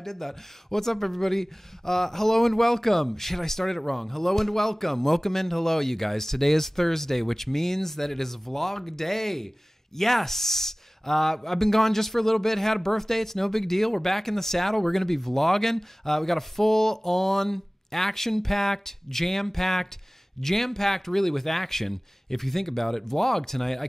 I did that. What's up, everybody? Uh, hello and welcome. Shit, I started it wrong. Hello and welcome. Welcome and hello, you guys. Today is Thursday, which means that it is vlog day. Yes. Uh, I've been gone just for a little bit. Had a birthday. It's no big deal. We're back in the saddle. We're going to be vlogging. Uh, we got a full on action packed, jam packed jam packed really with action. If you think about it, vlog tonight. I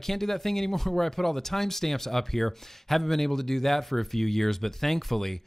can't do that thing anymore where I put all the timestamps up here. Haven't been able to do that for a few years, but thankfully,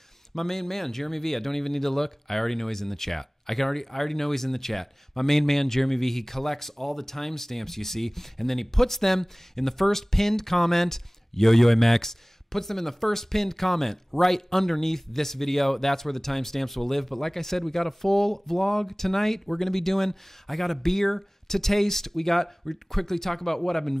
my main man, Jeremy V, I don't even need to look. I already know he's in the chat. I can already I already know he's in the chat. My main man, Jeremy V, he collects all the timestamps you see, and then he puts them in the first pinned comment. Yo yo Max puts them in the first pinned comment right underneath this video. That's where the timestamps will live. But like I said, we got a full vlog tonight. We're going to be doing, I got a beer to taste. We got, we quickly talk about what I've been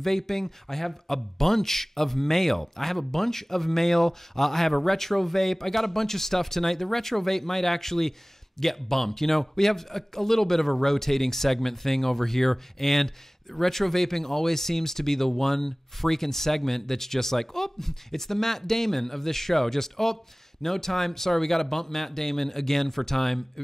vaping. I have a bunch of mail. I have a bunch of mail. Uh, I have a retro vape. I got a bunch of stuff tonight. The retro vape might actually get bumped. You know, we have a, a, little bit of a rotating segment thing over here, and retro vaping always seems to be the one freaking segment that's just like, oh, it's the Matt Damon of this show. Just, oh, no time. Sorry, we got to bump Matt Damon again for time.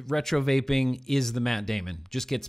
Retro vaping is the Matt Damon. Just gets,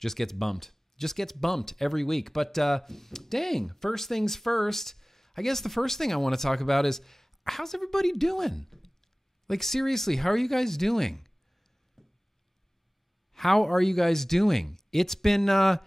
just gets bumped. Just gets bumped every week. But uh, dang, first things first. I guess the first thing I want to talk about is how's everybody doing? Like seriously, how are you guys doing? How are you guys doing? It's been uh,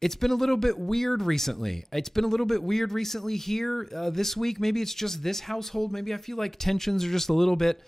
it's been a little bit weird recently. It's been a little bit weird recently here uh, this week. Maybe it's just this household. Maybe I feel like tensions are just a little bit,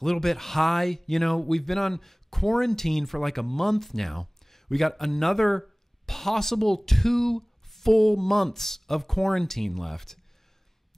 a little bit high. You know, we've been on quarantine for like a month now. We got another possible two full months of quarantine left,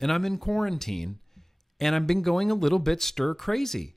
and I'm in quarantine, and I've been going a little bit stir crazy.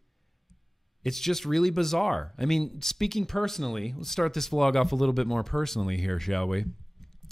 It's just really bizarre. I mean, speaking personally, let's start this vlog off a little bit more personally here, shall we?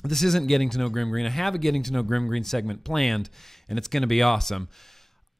This isn't getting to know Grimm Green. I have a getting to know Grimm Green segment planned, and it's going to be awesome.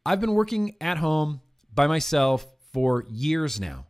I've been working at home by myself for years now.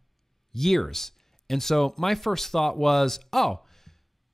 Years. And so my first thought was, oh,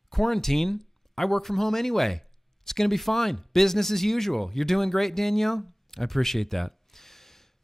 quarantine, I work from home anyway. It's going to be fine. Business as usual. You're doing great, Danielle. I appreciate that.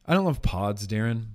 I don't love pods, Darren.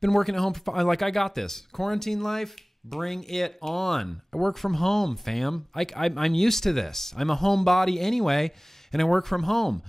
Been working at home for like I got this quarantine life. Bring it on. I work from home, fam. I, I, I'm used to this. I'm a homebody anyway, and I work from home.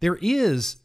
There is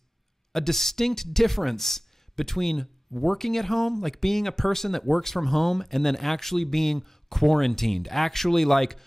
a distinct difference between working at home, like being a person that works from home, and then actually being quarantined. Actually, like,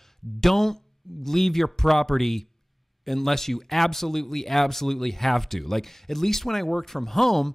don't leave your property unless you absolutely, absolutely have to. Like, at least when I worked from home,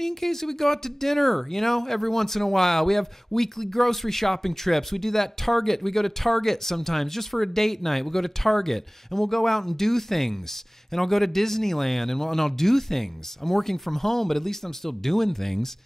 me and Casey, we go out to dinner, you know, every once in a while. We have weekly grocery shopping trips. We do that Target. We go to Target sometimes just for a date night. We'll go to Target and we'll go out and do things. And I'll go to Disneyland and, we'll, and I'll do things. I'm working from home, but at least I'm still doing things.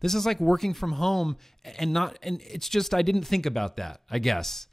This is like working from home and not, and it's just, I didn't think about that, I guess.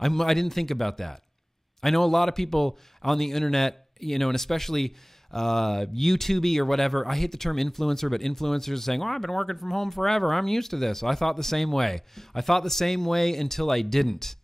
I'm, I didn't think about that. I know a lot of people on the internet, you know, and especially, uh, YouTubey or whatever. I hate the term influencer, but influencers are saying, "Oh, I've been working from home forever. I'm used to this." I thought the same way. I thought the same way until I didn't.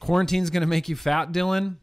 Quarantine's going to make you fat, Dylan.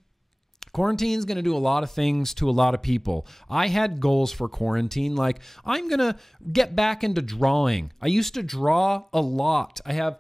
Quarantine's going to do a lot of things to a lot of people. I had goals for quarantine, like I'm going to get back into drawing. I used to draw a lot. I have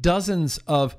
dozens of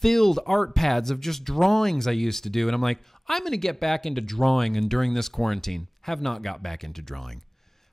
filled art pads of just drawings I used to do. And I'm like, I'm going to get back into drawing. And during this quarantine, have not got back into drawing.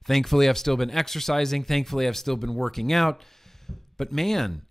Thankfully, I've still been exercising. Thankfully, I've still been working out. But man,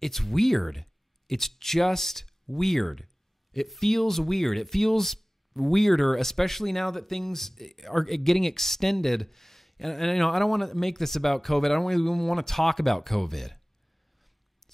it's weird. It's just weird. It feels weird. It feels weirder, especially now that things are getting extended. And, and you know, I don't want to make this about COVID. I don't even want to talk about COVID.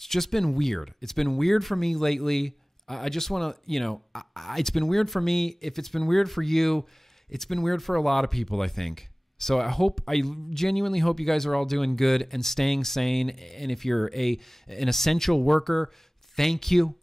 It's just been weird. It's been weird for me lately. I just want to, you know, I, it's been weird for me. If it's been weird for you, it's been weird for a lot of people, I think. So I hope I genuinely hope you guys are all doing good and staying sane. And if you're a an essential worker, thank you.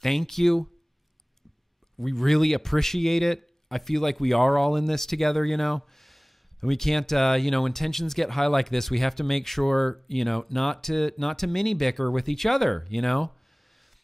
Thank you. We really appreciate it. I feel like we are all in this together, you know. We can't, uh, you know, when tensions get high like this, we have to make sure, you know, not to not to mini bicker with each other, you know,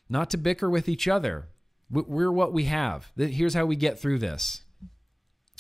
not to bicker with each other. We're what we have. Here's how we get through this.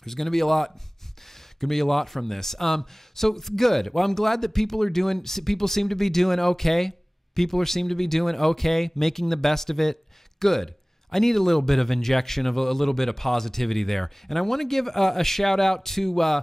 There's going to be a lot, Gonna be a lot from this. Um, so good. Well, I'm glad that people are doing. People seem to be doing okay. People are seem to be doing okay, making the best of it. Good. I need a little bit of injection of a, a little bit of positivity there, and I want to give a, a, shout out to uh,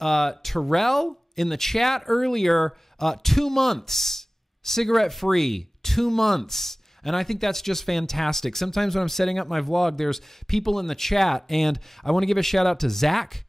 uh, Terrell in the chat earlier. Uh, two months cigarette free. Two months. And I think that's just fantastic. Sometimes when I'm setting up my vlog, there's people in the chat, and I want to give a shout out to Zach,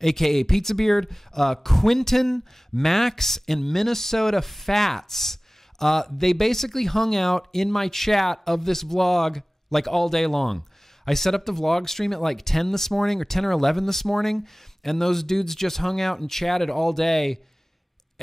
aka Pizza Beard, uh, Quinton, Max, and Minnesota Fats. Uh, they basically hung out in my chat of this vlog like all day long. I set up the vlog stream at like 10 this morning or 10 or 11 this morning, and those dudes just hung out and chatted all day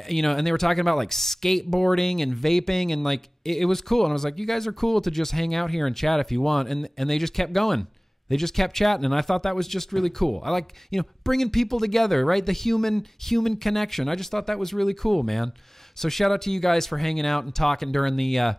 you know, and they were talking about like skateboarding and vaping and like it, it, was cool. And I was like, you guys are cool to just hang out here and chat if you want. And and they just kept going. They just kept chatting, and I thought that was just really cool. I like you know bringing people together, right? The human human connection. I just thought that was really cool, man. So shout out to you guys for hanging out and talking during the uh,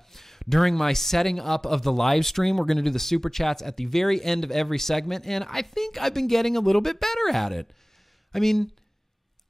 during my setting up of the live stream. We're going to do the super chats at the very end of every segment, and I think I've been getting a little bit better at it. I mean,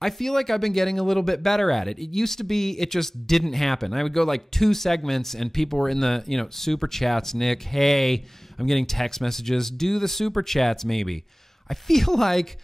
I feel like I've been getting a little bit better at it. It used to be it just didn't happen. I would go like two segments and people were in the, you know, super chats, Nick, hey, I'm getting text messages, do the super chats maybe. I feel like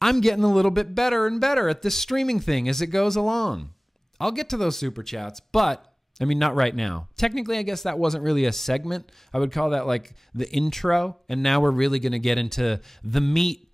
I'm getting a little bit better and better at this streaming thing as it goes along. I'll get to those super chats, but I mean, not right now. Technically, I guess that wasn't really a segment. I would call that like the intro. And now we're really going to get into the meat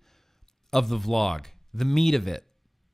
of the vlog, the meat of it.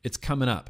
It's coming up.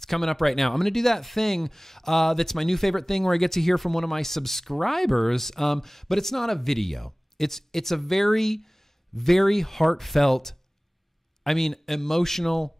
It's coming up right now. I'm going to do that thing uh, that's my new favorite thing where I get to hear from one of my subscribers, um, but it's not a video. It's it's a very, very heartfelt, I mean, emotional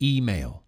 email.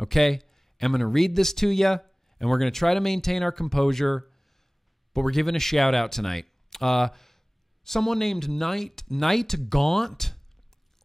Okay, I'm going to read this to you, and we're going to try to maintain our composure, but we're giving a shout out tonight. Uh, someone named Knight Knight Gaunt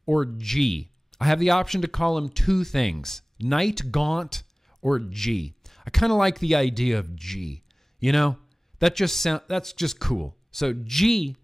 or G I have the option to call him two things Knight Gaunt or G. I kind of like the idea of G. You know, that just sound that's just cool. So G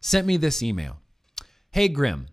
sent me this email. Hey Grim,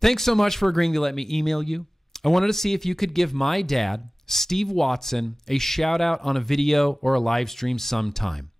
thanks so much for agreeing to let me email you. I wanted to see if you could give my dad, Steve Watson, a shout out on a video or a live stream sometime.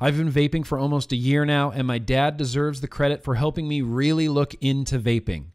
I've been vaping for almost a year now, and my dad deserves the credit for helping me really look into vaping.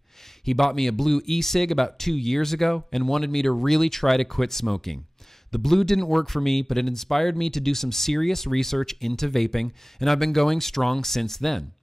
He bought me a blue e cig about two years ago and wanted me to really try to quit smoking. The blue didn't work for me, but it inspired me to do some serious research into vaping, and I've been going strong since then.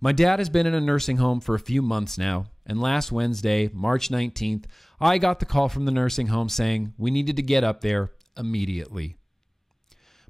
My dad has been in a nursing home for a few months now, and last Wednesday, March 19th, I got the call from the nursing home saying we needed to get up there immediately.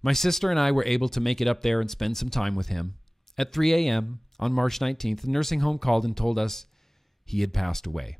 My sister and I were able to make it up there and spend some time with him. At 3 a.m. on March 19th, the nursing home called and told us he had passed away.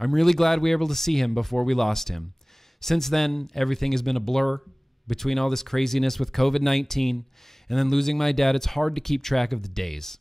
I'm really glad we were able to see him before we lost him. Since then, everything has been a blur between all this craziness with COVID 19 and then losing my dad. It's hard to keep track of the days.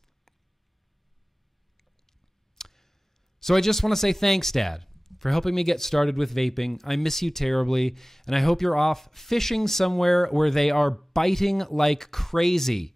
So I just want to say thanks, Dad, for helping me get started with vaping. I miss you terribly, and I hope you're off fishing somewhere where they are biting like crazy.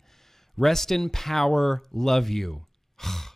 Rest in power. Love you.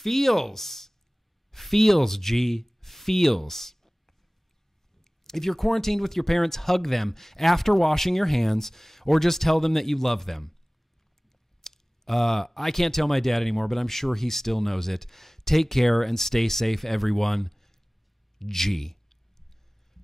Feels. Feels, G. Feels. If you're quarantined with your parents, hug them after washing your hands or just tell them that you love them. Uh, I can't tell my dad anymore, but I'm sure he still knows it. Take care and stay safe, everyone. G.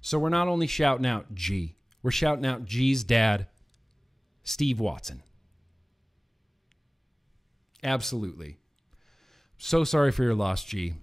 So we're not only shouting out G, we're shouting out G's dad, Steve Watson. Absolutely. So sorry for your loss, G.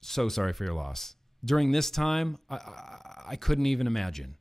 So sorry for your loss. During this time, I, I, I couldn't even imagine.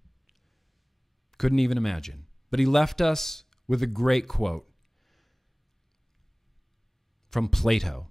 Couldn't even imagine. But he left us with a great quote from Plato.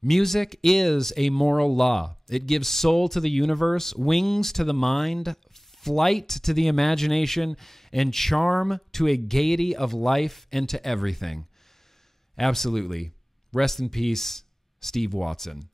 Music is a moral law. It gives soul to the universe, wings to the mind, flight to the imagination, and charm to a gaiety of life and to everything. Absolutely. Rest in peace, Steve Watson.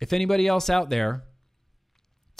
If anybody else out there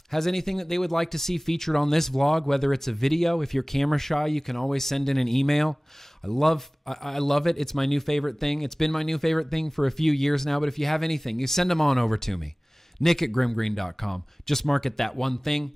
has anything that they would like to see featured on this vlog, whether it's a video, if you're camera shy, you can always send in an email. I love I, love it. It's my new favorite thing. It's been my new favorite thing for a few years now, but if you have anything, you send them on over to me. Nick at grimgreen.com. Just mark it that one thing.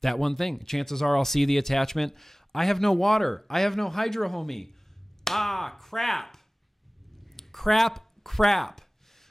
That one thing. Chances are I'll see the attachment. I have no water. I have no hydro homie. Ah, crap. Crap, crap.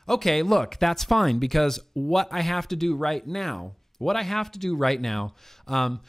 Okay, look, that's fine because what I have to do right now, what I have to do right now, um,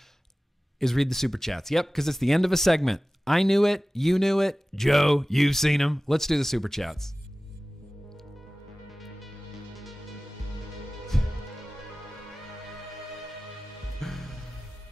is read the super chats. Yep, because it's the end of a segment. I knew it. You knew it. Joe, you've seen them. Let's do the super chats.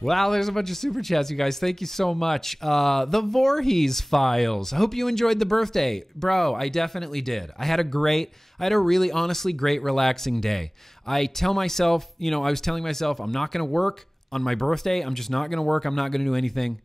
Wow, there's a bunch of super chats, you guys. Thank you so much. Uh, the Voorhees files. I hope you enjoyed the birthday, bro. I definitely did. I had a great, I had a really honestly great, relaxing day. I tell myself, you know, I was telling myself, I'm not to work on my birthday. I'm just not to work. I'm not to do anything.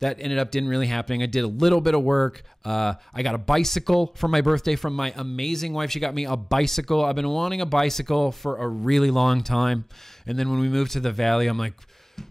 That ended up didn't really happening. I did a little bit of work. Uh, I got a bicycle for my birthday from my amazing wife. She got me a bicycle. I've been wanting a bicycle for a really long time. And then when we moved to the valley, I'm like,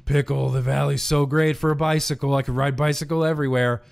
Pickle, the valley's so great for a bicycle. I could ride bicycle everywhere.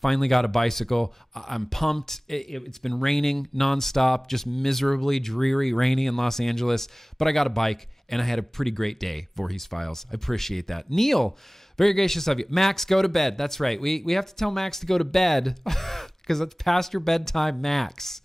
Finally got a bicycle. I'm pumped. It, has been raining nonstop, just miserably dreary, rainy in Los Angeles. But I got a bike and I had a pretty great day. Voorhees Files. I appreciate that. Neil, very gracious of you. Max, go to bed. That's right. We we have to tell Max to go to bed because it's past your bedtime, Max.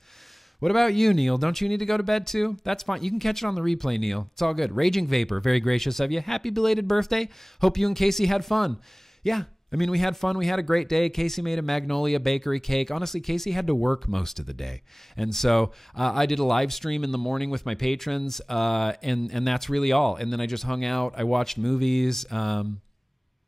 What about you, Neil? Don't you need to go to bed too? That's fine. You can catch it on the replay, Neil. It's all good. Raging Vapor, very gracious of you. Happy belated birthday. Hope you and Casey had fun. Yeah, I mean, we had fun. We had a great day. Casey made a Magnolia bakery cake. Honestly, Casey had to work most of the day, and so uh, I did a live stream in the morning with my patrons, uh, and and that's really all. And then I just hung out. I watched movies. Um,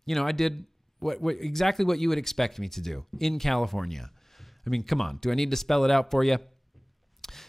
you know, I did what, what exactly what you would expect me to do in California. I mean, come on. Do I need to spell it out for you?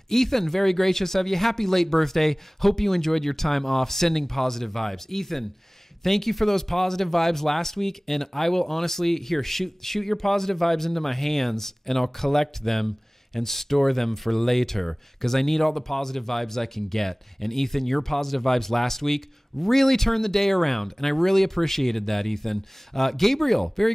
Ethan, very gracious of you. Happy late birthday. Hope you enjoyed your time off sending positive vibes. Ethan, thank you for those positive vibes last week and I will honestly here shoot shoot your positive vibes into my hands and I'll collect them and store them for later because I need all the positive vibes I can get. And Ethan, your positive vibes last week really turned the day around, and I really appreciated that, Ethan. Uh, Gabriel, very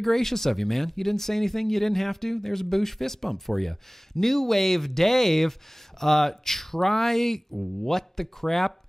gracious of you, man. You didn't say anything, you didn't have to. There's a boosh fist bump for you. New Wave Dave, uh, try what the crap?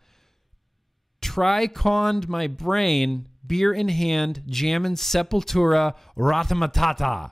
Try conned my brain, beer in hand, jamming Sepultura, Ratamahatta.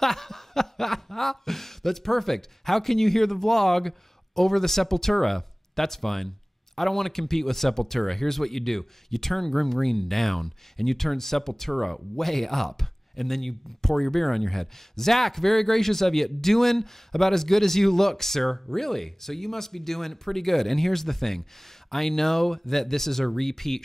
That's perfect. How can you hear the vlog over the Sepultura? That's fine. I don't want to compete with Sepultura. Here's what you do you turn Grimm Green down and you turn Sepultura way up. And then you pour your beer on your head. Zach, very gracious of you. Doing about as good as you look, sir. Really? So you must be doing pretty good. And here's the thing I know that this is a repeat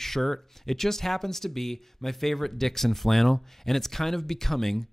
shirt. It just happens to be my favorite Dixxon flannel. And it's kind of becoming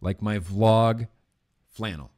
like my vlog flannel.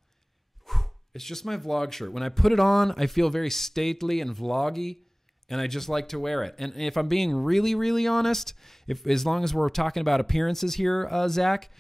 It's just my vlog shirt. When I put it on, I feel very stately and vloggy, and I just like to wear it. And if I'm being really, really honest, if as long as we're talking about appearances here, uh, Zach,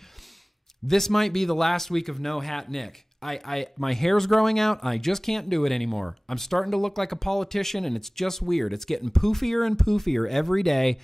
this might be the last week of no hat Nick. I, I my hair's growing out. I just can't do it anymore. I'm starting to look like a politician, and it's just weird. It's getting poofier and poofier every day.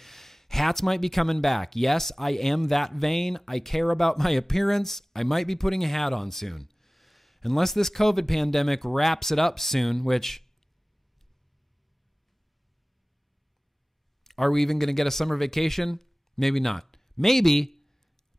Hats might be coming back. Yes, I am that vain. I care about my appearance. I might be putting a hat on soon. Unless this COVID pandemic wraps it up soon, which. Are we even going to get a summer vacation? Maybe not. Maybe,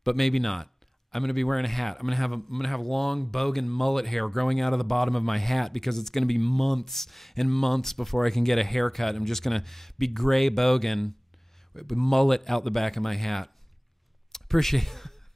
but maybe not. I'm going to be wearing a hat. I'm going to have a, I'm going to have long bogan mullet hair growing out of the bottom of my hat because it's going to be months and months before I can get a haircut. I'm just going to be gray bogan with mullet out the back of my hat. Appreciate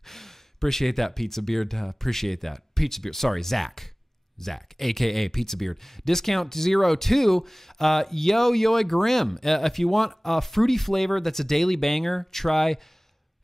appreciate that pizza beard. Uh, appreciate that pizza beard. Sorry, Zach. Zach, aka Pizza Beard. Discount zero two. Uh, Yo Yo Grim. Uh, if you want a fruity flavor that's a daily banger, try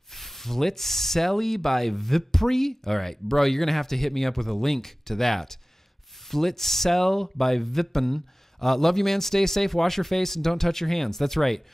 Flitzelli by Vipri. All right, bro, you're gonna have to hit me up with a link to that. Flitzel by Vippen. Uh, love you, man. Stay safe. Wash your face and don't touch your hands. That's right.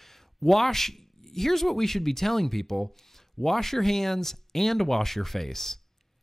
Wash here's what we should be telling people wash your hands and wash your face.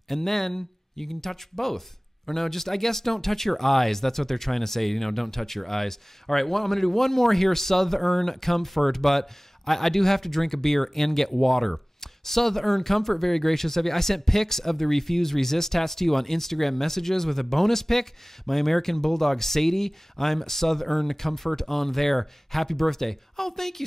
And then you can touch both. Or no, just I guess don't touch your eyes. That's what they're trying to say. You know, don't touch your eyes. All right, well, I'm going to do one more here, Southern Comfort, but I, I do have to drink a beer and get water. Southern Comfort, very gracious of you. I sent pics of the Refuse Resist tats to you on Instagram messages with a bonus pic. My American Bulldog Sadie. I'm Southern Comfort on there. Happy birthday. Oh, thank you,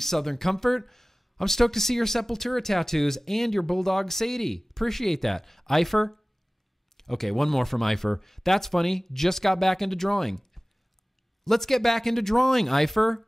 Southern Comfort. I'm stoked to see your Sepultura tattoos and your Bulldog Sadie. Appreciate that. Eifer. Okay, one more from Eifer. That's funny. Just got back into drawing. Let's get back into drawing, Eifer.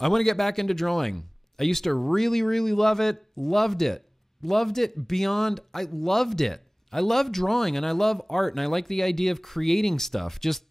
I want to get back into drawing. I used to really, really love it. Loved it. Loved it beyond. I loved it. I love drawing and I love art and I like the idea of creating stuff, just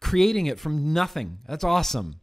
creating it from nothing. That's awesome.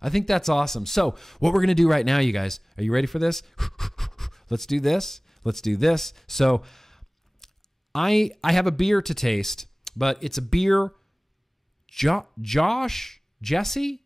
I think that's awesome. So, what we're going to do right now, you guys, are you ready for this? Let's do this. Let's do this. So, I I have a beer to taste, but it's a beer jo- Josh, Jesse,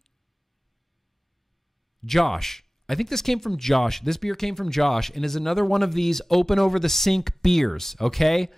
Josh. I think this came from Josh. This beer came from Josh and is another one of these open over the sink beers, okay?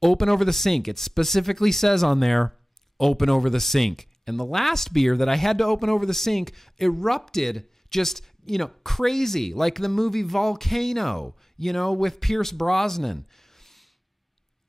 Open over the sink. It specifically says on there, open over the sink. And the last beer that I had to open over the sink erupted just, you know, crazy, like the movie Volcano, you know, with Pierce Brosnan.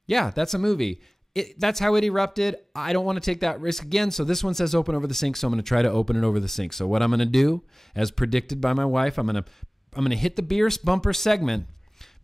Yeah, that's a movie. It, that's how it erupted. I don't want to take that risk again. So this one says open over the sink. So I'm going to try to open it over the sink. So what I'm going to do, as predicted by my wife, I'm going to I'm going to hit the beer bumper segment,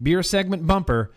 beer segment bumper.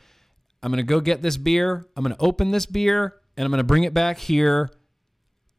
I'm going to go get this beer. I'm going to open this beer and I'm going to bring it back here.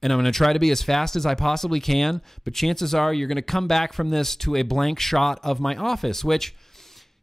And I'm going to try to be as fast as I possibly can. But chances are you're going to come back from this to a blank shot of my office, which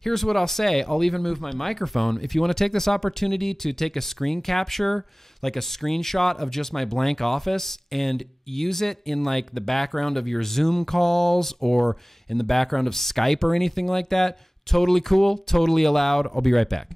here's what I'll say. I'll even move my microphone. If you want to take this opportunity to take a screen capture, like a screenshot of just my blank office and use it in like the background of your Zoom calls or in the background of Skype or anything like that, totally cool, totally allowed. I'll be right back.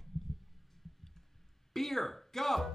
Beer, go.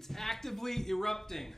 It's actively erupting.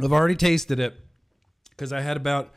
I've already tasted it because I had about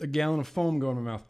a gallon of foam go in my mouth.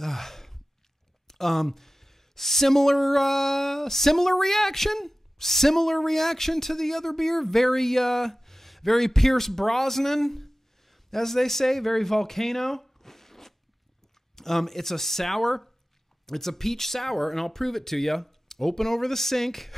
Ah. um, similar, uh, similar reaction. Similar reaction to the other beer. Very, uh, very Pierce Brosnan, as they say. Very volcano. Um, it's a sour. It's a peach sour, and I'll prove it to you. Open over the sink.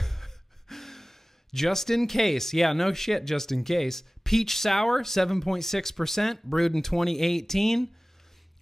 just in case. Yeah, no shit, just in case. Peach sour, 7.6%, brewed in 2018.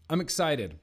I'm excited.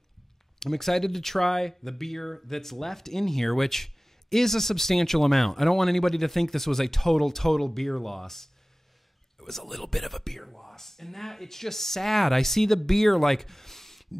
I'm excited to try the beer that's left in here, which is a substantial amount. I don't want anybody to think this was a total, total beer loss. It was a little bit of a beer loss. And that, it's just sad. I see the beer like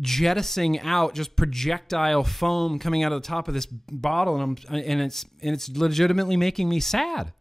jettisoning out just projectile foam coming out of the top of this bottle and I'm and it's and it's legitimately making me sad.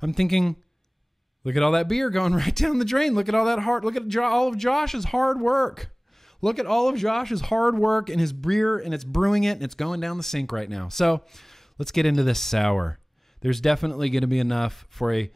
I'm thinking look at all that beer going right down the drain. Look at all that hard look at all of Josh's hard work. Look at all of Josh's hard work and his beer and it's brewing it and it's going down the sink right now. So, let's get into this sour. There's definitely going to be enough for a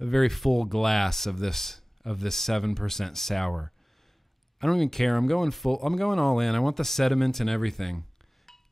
a very full glass of this of this seven percent sour. I don't even care. I'm going full. I'm going all in. I want the sediment and everything.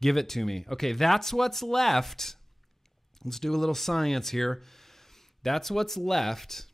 Give it to me. Okay, that's what's left. Let's do a little science here. That's what's left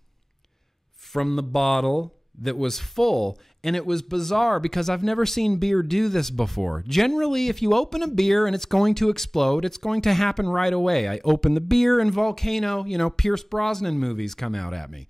from the bottle that was full. And it was bizarre because I've never seen beer do this before. Generally, if you open a beer and it's going to explode, it's going to happen right away. I open the beer and volcano, you know, Pierce Brosnan movies come out at me.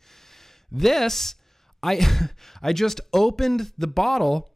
This, I I just opened the bottle,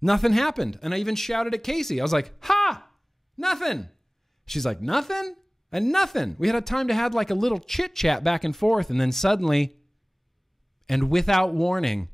nothing happened. And I even shouted at Casey. I was like, "Ha! Nothing." She's like, "Nothing?" And nothing. We had a time to have like a little chit-chat back and forth and then suddenly and without warning,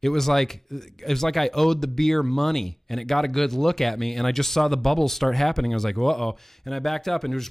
it was like it was like I owed the beer money, and it got a good look at me, and I just saw the bubbles start happening. I was like, "Uh oh!" And I backed up, and it was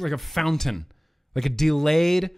like a fountain, like a delayed,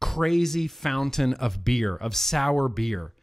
crazy fountain of beer, of sour beer.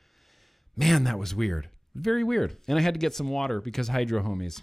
Man, that was weird, very weird. And I had to get some water because hydro homies.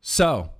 So,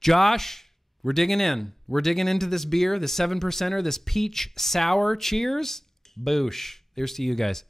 Josh, we're digging in. We're digging into this beer, the seven percenter, this peach sour. Cheers, boosh. Here's to you guys.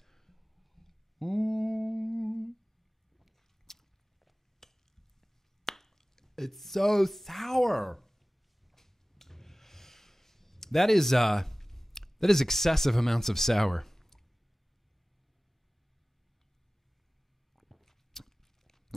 Mm. It's so sour. That is uh that is excessive amounts of sour.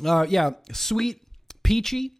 Uh yeah, sweet, peachy,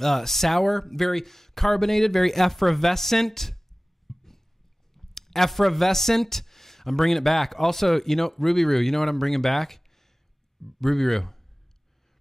uh sour, very carbonated, very effervescent. Effervescent. I'm bringing it back. Also, you know, Ruby Roo, you know what I'm bringing back? Ruby Roo.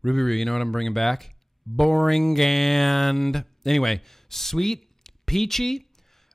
Ruby Roo, you know what I'm bringing back? Boring and anyway, sweet, peachy,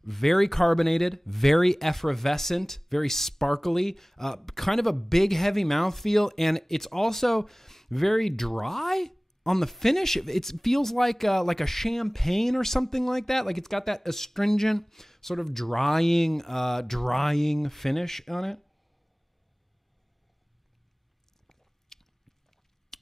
very carbonated, very effervescent, very sparkly, uh, kind of a big, heavy mouthfeel, and it's also very dry on the finish. It, feels like uh, like a champagne or something like that. Like it's got that astringent sort of drying, uh, drying finish on it.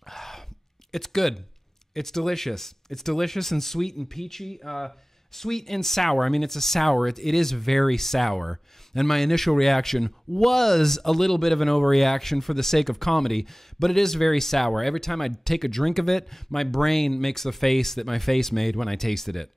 It's good. It's delicious. It's delicious and sweet and peachy. Uh, sweet and sour. I mean, it's a sour. It, it is very sour. And my initial reaction was a little bit of an overreaction for the sake of comedy, but it is very sour. Every time I take a drink of it, my brain makes the face that my face made when I tasted it.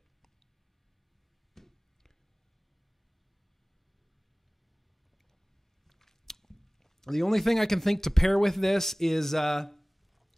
The only thing I can think to pair with this is uh,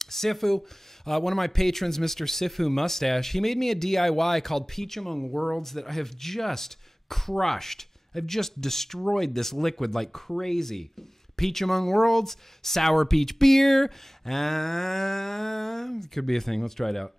Sifu. Uh, one of my patrons, Mr. Sifu Mustache, he made me a DIY called Peach Among Worlds that I have just crushed. I've just destroyed this liquid like crazy. Peach Among Worlds, sour peach beer. Uh, could be a thing. Let's try it out.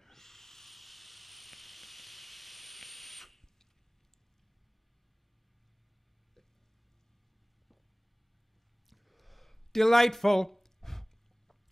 Delightful.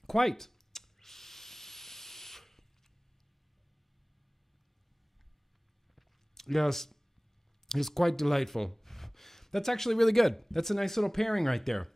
Quite. Yes, it's quite delightful. That's actually really good. That's a nice little pairing right there.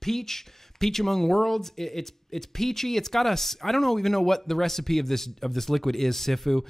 Peach, peach among worlds. it's it's peachy. It's got a. I don't know even know what the recipe of this of this liquid is. Sifu.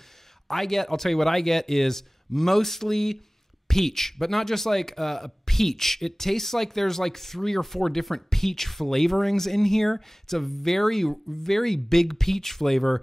I get. I'll tell you what I get is mostly peach, but not just like a peach. It tastes like there's like three or four different peach flavorings in here. It's a very, very big peach flavor.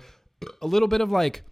A little bit of like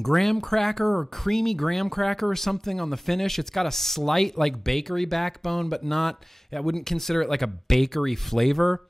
graham cracker or creamy graham cracker or something on the finish. It's got a slight like bakery backbone, but not, I wouldn't consider it like a bakery flavor.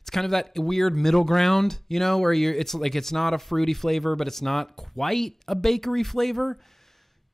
It's kind of that weird middle ground, you know, where you're, it's like it's not a fruity flavor, but it's not quite a bakery flavor.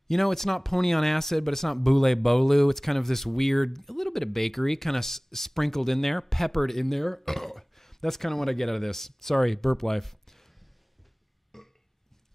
You know, it's not pony on acid, but it's not boule bolu. It's kind of this weird, a little bit of bakery kind of sprinkled in there, peppered in there. That's kind of what I get out of this. Sorry, burp life.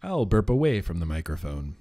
I'll burp away from the microphone.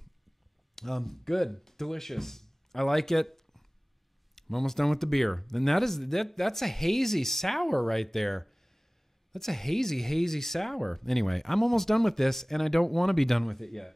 Um, good, delicious. I like it. I'm almost done with the beer. Then that is that. That's a hazy sour right there. That's a hazy, hazy sour. Anyway, I'm almost done with this, and I don't want to be done with it yet.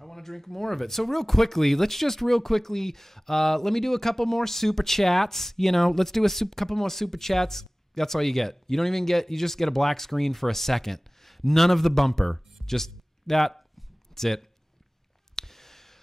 I want to drink more of it. So real quickly, let's just real quickly, uh, let me do a couple more super chats. You know, let's do a super, couple more super chats. That's all you get. You don't even get. You just get a black screen for a second. None of the bumper. Just that. That's it.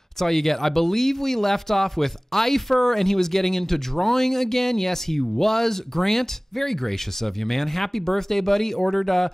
That's all you get. I believe we left off with Eifer and he was getting into drawing again. Yes, he was. Grant, very gracious of you, man. Happy birthday, buddy. Ordered uh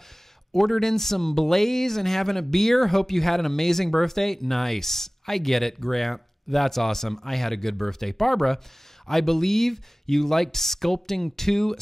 ordered in some blaze and having a beer. Hope you had an amazing birthday. Nice. I get it, Grant. That's awesome. I had a good birthday. Barbara, I believe you liked sculpting two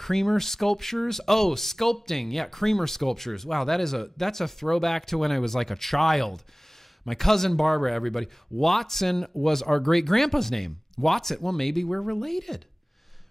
creamer sculptures. Oh, sculpting. Yeah, creamer sculptures. Wow, that is a that's a throwback to when I was like a child. My cousin Barbara, everybody. Watson was our great grandpa's name. Watson. Well, maybe we're related.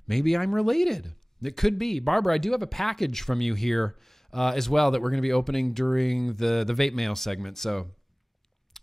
Maybe I'm related. It could be. Barbara, I do have a package from you here uh, as well that we're going to be opening during the the vape mail segment. So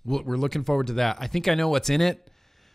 we're looking forward to that. I think I know what's in it,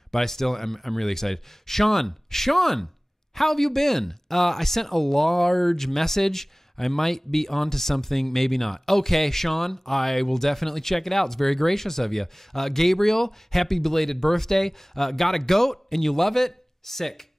but I still am I'm really excited. Sean, Sean, how have you been? Uh, I sent a large message. I might be onto something, maybe not. Okay, Sean, I will definitely check it out. It's very gracious of you. Uh, Gabriel, happy belated birthday. Uh, got a goat and you love it? Sick.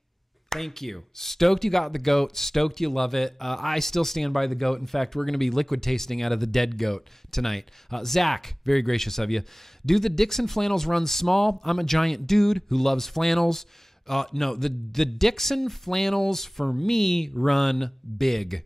Thank you. Stoked you got the goat. Stoked you love it. Uh, I still stand by the goat. In fact, we're going to be liquid tasting out of the dead goat tonight. Uh, Zach, very gracious of you. Do the Dixxon flannels run small? I'm a giant dude who loves flannels. Uh, no, the the Dixxon flannels for me run big.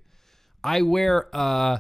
I wear. Uh,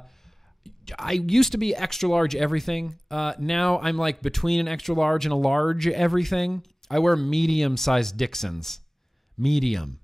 I used to be extra large everything. Uh, now I'm like between an extra large and a large everything. I wear medium sized Dixxons. Medium.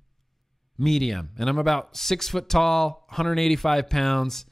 Medium. And I'm about six foot tall, 185 pounds.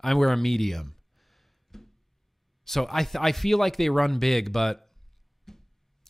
I wear a medium. So I, th- I feel like they run big, but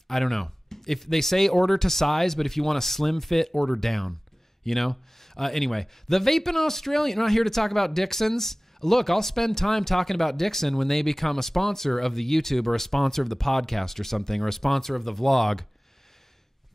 I don't know if they say order to size, but if you want a slim fit, order down. You know. Uh, anyway, the vape in Australia. I'm not here to talk about Dixxon's. Look, I'll spend time talking about Dixxon when they become a sponsor of the YouTube or a sponsor of the podcast or something or a sponsor of the vlog.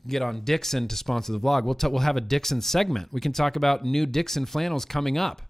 Get on Dixxon to sponsor the vlog. We'll t- we'll have a Dixxon segment. We can talk about new Dixxon flannels coming up,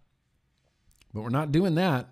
but we're not doing that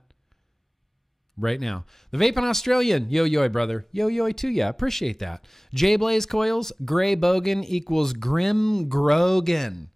right now. The vape Vaping Australian, yo yo, brother, yo yo to ya. Appreciate that. J Blaze coils, Gray Bogan equals Grim Grogan.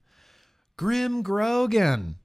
Grim Grogan.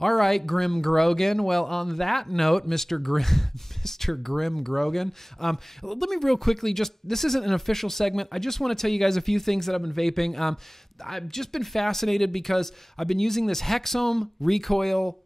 All right, Grim Grogan. Well, on that note, Mr. Grim, Mr. Grim Grogan, um, let me real quickly just this isn't an official segment. I just want to tell you guys a few things that I've been vaping. Um, I've just been fascinated because I've been using this Hexohm recoil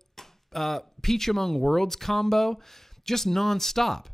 uh, Peach Among Worlds combo just nonstop.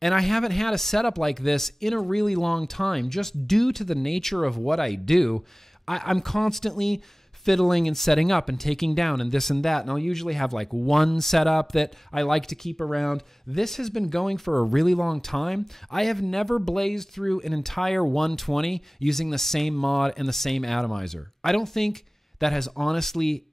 And I haven't had a setup like this in a really long time, just due to the nature of what I do. I, am constantly fiddling and setting up and taking down and this and that. And I'll usually have like one setup that I like to keep around. This has been going for a really long time. I have never blazed through an entire 120 using the same mod and the same atomizer. I don't think that has honestly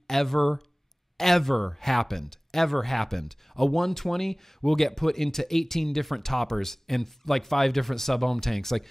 ever, ever happened. Ever happened. A 120 will get put into 18 different toppers and like five different sub ohm tanks. Like,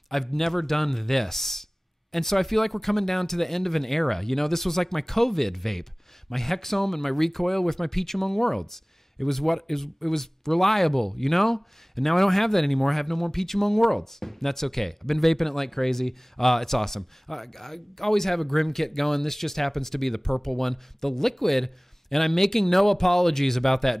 I've never done this. And so I feel like we're coming down to the end of an era. You know, this was like my COVID vape, my Hexohm and my recoil with my Peach Among Worlds. It was what is it was reliable, you know? And now I don't have that anymore. I have no more Peach Among Worlds. That's okay. I've been vaping it like crazy. Uh, it's awesome. Uh, I always have a Grim kit going. This just happens to be the purple one. The liquid and I'm making no apologies about that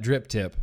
drip tip.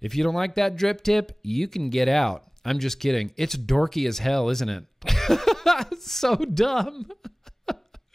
If you don't like that drip tip, you can get out. I'm just kidding. It's dorky as hell, isn't it? it's so dumb.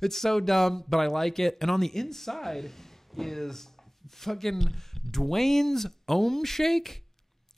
it's so dumb, but I like it. And on the inside is fucking Dwayne's Ohm Shake.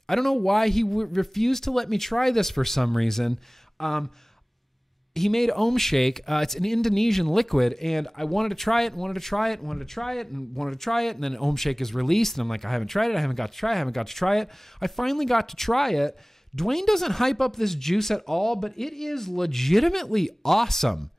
I don't know why he w- refused to let me try this for some reason. Um, he made Ohm Shake. Uh, it's an Indonesian liquid, and I wanted to try it, wanted to try it, wanted to try it, and wanted to try it. And then Ohm Shake is released, and I'm like, I haven't tried it. I haven't got to try. it. I haven't got to try it. I finally got to try it. Dwayne doesn't hype up this juice at all, but it is legitimately awesome.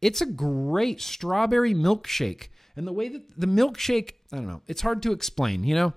It's a great strawberry milkshake. And the way that the milkshake, I don't know, it's hard to explain, you know?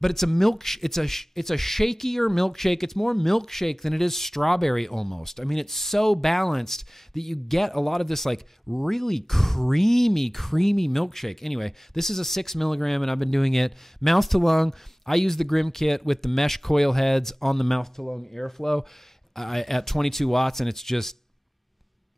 but it's a milk it's a it's a shakier milkshake. It's more milkshake than it is strawberry almost. I mean it's so balanced that you get a lot of this like really creamy creamy milkshake. Anyway this is a six milligram and i've been doing it mouth to lung. I use the grim kit with the mesh coil heads on the mouth to lung airflow uh, at 22 watts and it's just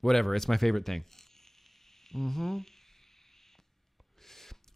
whatever. It's my favorite thing. Mm-hmm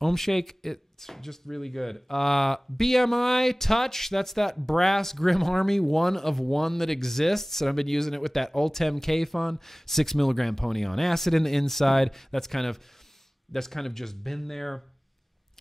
Ohm Shake, it's just really good. Uh, BMI Touch, that's that brass Grim Army one of one that exists. And I've been using it with that Ultem Kayfun, six milligram pony on acid in the inside. That's kind of that's kind of just been there.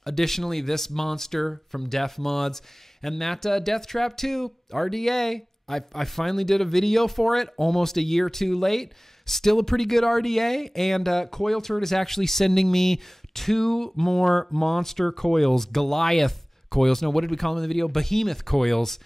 Additionally, this monster from Def Mods and that uh, Death Trap 2 RDA. I, I finally did a video for it almost a year too late. Still a pretty good RDA. And uh, Coil Turd is actually sending me two more monster coils, Goliath coils. No, what did we call them in the video? Behemoth coils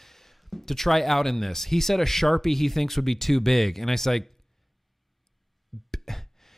to try out in this. He said a Sharpie he thinks would be too big. And I was like,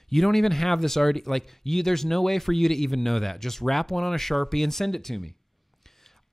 you don't even have this already. Like, you, there's no way for you to even know that. Just wrap one on a Sharpie and send it to me.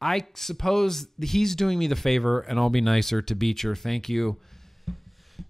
I suppose he's doing me the favor, and I'll be nicer to Beecher. Thank you,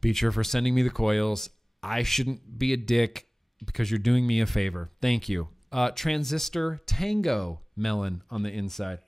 Beecher, for sending me the coils. I shouldn't be a dick because you're doing me a favor. Thank you. Uh, transistor Tango melon on the inside.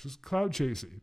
Just cloud chasing.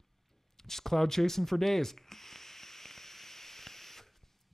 Just cloud chasing for days.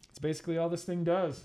It's basically all this thing does.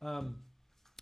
Um,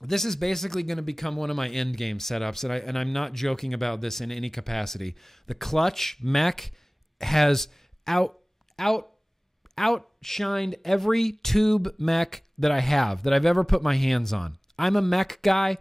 this is basically going to become one of my end game setups, and I and I'm not joking about this in any capacity. The clutch mech has out out outshined every tube mech that I have that I've ever put my hands on. I'm a mech guy.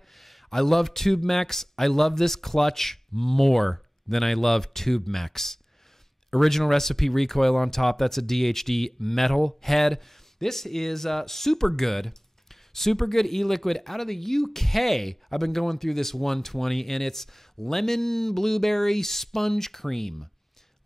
I love tube mechs. I love this clutch more than I love tube mechs. Original recipe recoil on top. That's a DHD metal head. This is uh, super good Super good e liquid out of the UK. I've been going through this 120 and it's lemon blueberry sponge cream.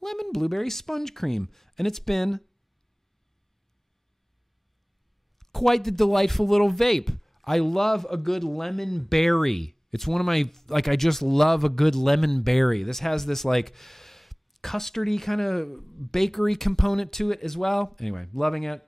Lemon blueberry sponge cream. And it's been quite the delightful little vape. I love a good lemon berry. It's one of my, like, I just love a good lemon berry. This has this, like, custardy kind of bakery component to it as well. Anyway, loving it.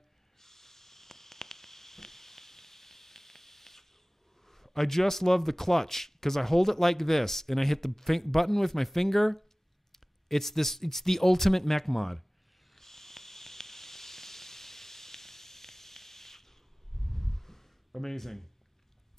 I just love the clutch because I hold it like this and I hit the button with my finger. It's this. It's the ultimate mech mod. Amazing.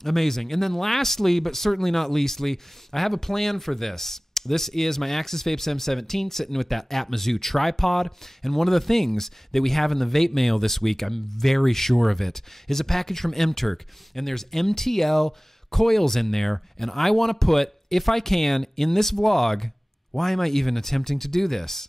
Amazing. And then lastly, but certainly not leastly, I have a plan for this. This is my Axis Vapes M17 sitting with that Atmizoo tripod. And one of the things that we have in the vape mail this week, I'm very sure of it, is a package from MTurk. And there's MTL coils in there. And I want to put, if I can, in this vlog, why am I even attempting to do this?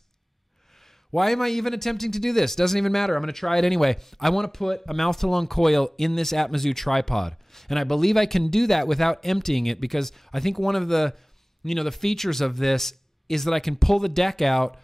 Why am I even attempting to do this? Doesn't even matter. I'm going to try it anyway. I want to put a mouth to lung coil in this Atmizoo tripod. And I believe I can do that without emptying it because I think one of the you know, the features of this is that I can pull the deck out,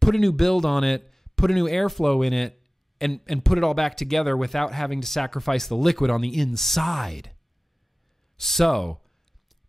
put a new build on it, put a new airflow in it, and, and put it all back together without having to sacrifice the liquid on the inside. So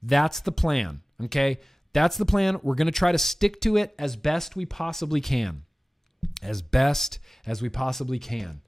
that's the plan. Okay. That's the plan. We're going to try to stick to it as best we possibly can. As best as we possibly can.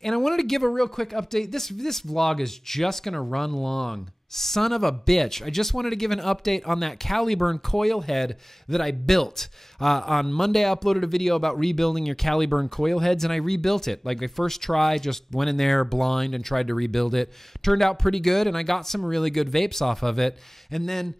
And I wanted to give a real quick update. This this vlog is just going to run long Son of a bitch. I just wanted to give an update on that Caliburn coil head that I built. Uh, on Monday, I uploaded a video about rebuilding your Caliburn coil heads, and I rebuilt it. Like my first try, just went in there blind and tried to rebuild it. Turned out pretty good, and I got some really good vapes off of it. And then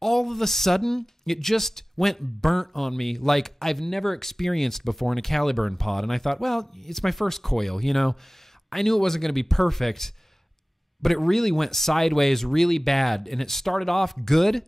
all of a sudden, it just went burnt on me like I've never experienced before in a Caliburn pod. And I thought, well, it's my first coil, you know? I knew it wasn't going to be perfect but it really went sideways really bad. And it started off good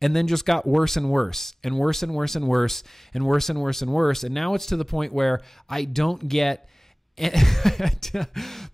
and then just got worse and worse and worse and worse and worse and worse and worse and worse. And now it's to the point where I don't get.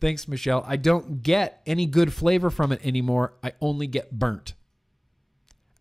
Thanks, Michelle. I don't get any good flavor from it anymore. I only get burnt.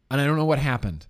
And I don't know what happened.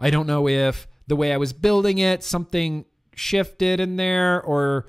I don't know if the way I was building it, something shifted in there or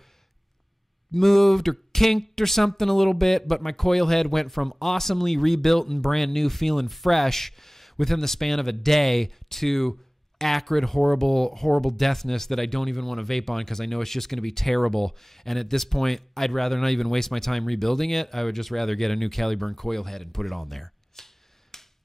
moved or kinked or something a little bit, but my coil head went from awesomely rebuilt and brand new, feeling fresh within the span of a day to acrid, horrible, horrible deathness that I don't even want to vape on because I know it's just going to be terrible. And at this point, I'd rather not even waste my time rebuilding it. I would just rather get a new Caliburn coil head and put it on there.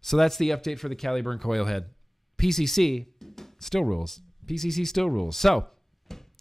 So that's the update for the Caliburn coil head. PCC still rules. PCC still rules. So,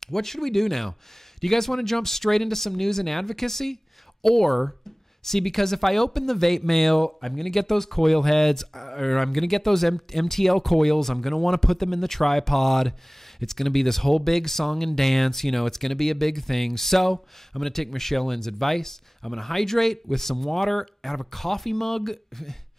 what should we do now? Do you guys want to jump straight into some news and advocacy? Or See, because if I open the vape mail, I'm going to get those coil heads uh, or I'm going to get those M- MTL coils. I'm going to want to put them in the tripod. It's going to be this whole big song and dance. You know, it's going to be a big thing. So I'm going to take Michelle Lynn's advice. I'm going to hydrate with some water out of a coffee mug.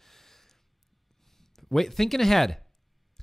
Wait, thinking ahead.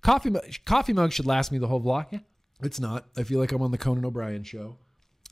Coffee, coffee mug should last me the whole vlog. Yeah, it's not. I feel like I'm on the Conan O'Brien show.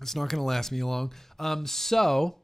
It's not going to last me long. Um, so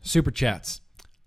super chats,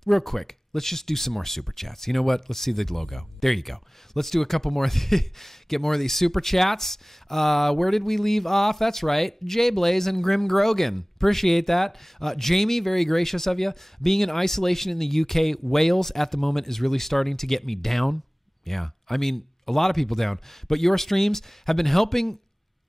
real quick. Let's just do some more super chats. You know what? Let's see the logo. There you go. Let's do a couple more. get more of these super chats. Uh, where did we leave off? That's right. Jay Blaze and Grim Grogan. Appreciate that. Uh, Jamie, very gracious of you. Being in isolation in the UK, Wales at the moment is really starting to get me down. Yeah, I mean a lot of people down. But your streams have been helping,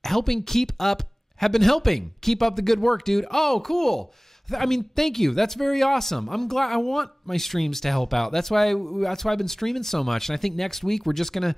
helping keep up. Have been helping keep up the good work, dude. Oh, cool. I mean, thank you. That's very awesome. I'm glad. I want my streams to help out. That's why. That's why I've been streaming so much. And I think next week we're just gonna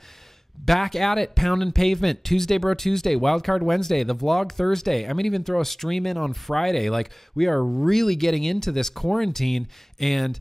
back at it. Pound and pavement. Tuesday, bro. Tuesday. Wildcard Wednesday. The vlog Thursday. I might even throw a stream in on Friday. Like we are really getting into this quarantine, and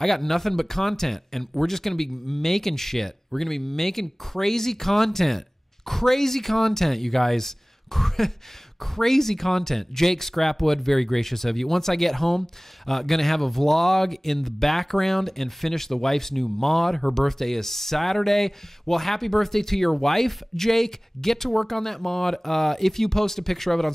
I got nothing but content, and we're just gonna be making shit. We're gonna be making crazy content. Crazy content, you guys crazy content. Jake Scrapwood, very gracious of you. Once I get home, uh, gonna have a vlog in the background and finish the wife's new mod. Her birthday is Saturday. Well, happy birthday to your wife, Jake. Get to work on that mod. Uh, if you post a picture of it on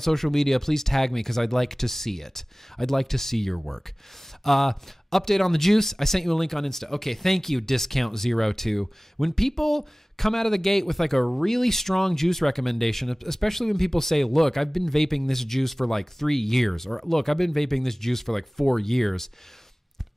social media, please tag me because I'd like to see it. I'd like to see your work. Uh, update on the juice. I sent you a link on Insta. Okay, thank you, discount zero two. When people come out of the gate with like a really strong juice recommendation, especially when people say, Look, I've been vaping this juice for like three years, or Look, I've been vaping this juice for like four years.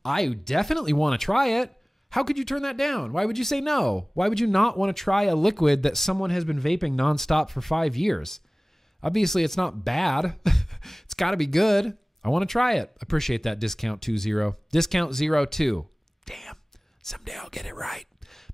I definitely want to try it. How could you turn that down? Why would you say no? Why would you not want to try a liquid that someone has been vaping nonstop for five years? Obviously, it's not bad. it's got to be good. I want to try it. Appreciate that discount two zero. Discount zero two. Damn. Someday I'll get it right.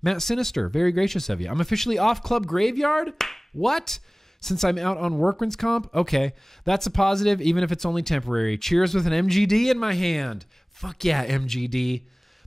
Matt Sinister, very gracious of you. I'm officially off Club Graveyard. What? Since I'm out on workman's comp? Okay, that's a positive, even if it's only temporary. Cheers with an MGD in my hand. Fuck yeah, MGD.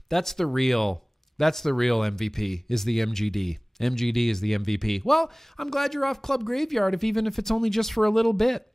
That's the real. That's the real MVP. Is the MGD. MGD is the MVP. Well, I'm glad you're off Club Graveyard, if even if it's only just for a little bit.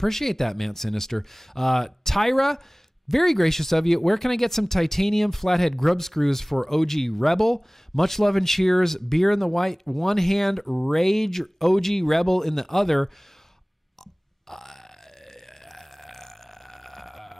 Appreciate that, Matt Sinister. Uh, Tyra, very gracious of you. Where can I get some titanium flathead grub screws for OG Rebel? Much love and cheers. Beer in the white, one hand, Rage OG Rebel in the other.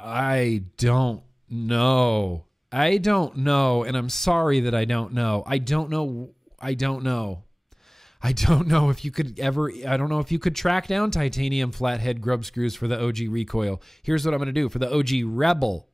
I don't know. I don't know. And I'm sorry that I don't know. I don't know. I don't know. I don't know if you could ever, I don't know if you could track down titanium flathead grub screws for the OG recoil. Here's what I'm going to do for the OG Rebel,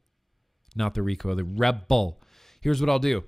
not the recoil, the Rebel. Here's what I'll do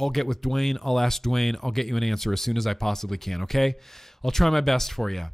I'll get with Dwayne. I'll ask Dwayne. I'll get you an answer as soon as I possibly can, okay? I'll try my best for you.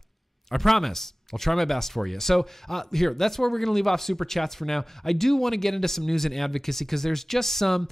I promise. I'll try my best for you. So, uh, here, that's where we're going to leave off super chats for now. I do want to get into some news and advocacy because there's just some,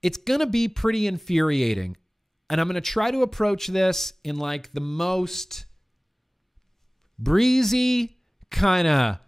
it's going to be pretty infuriating and I'm going to try to approach this in like the most breezy, kind of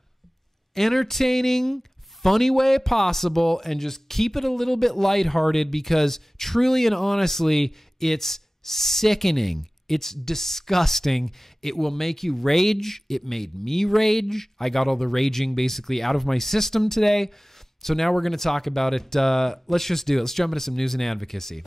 entertaining, funny way possible and just keep it a little bit lighthearted because truly and honestly, it's sickening. It's disgusting. It will make you rage. It made me rage. I got all the raging basically out of my system today. So now we're going to talk about it. Uh, let's just do it. Let's jump into some news and advocacy.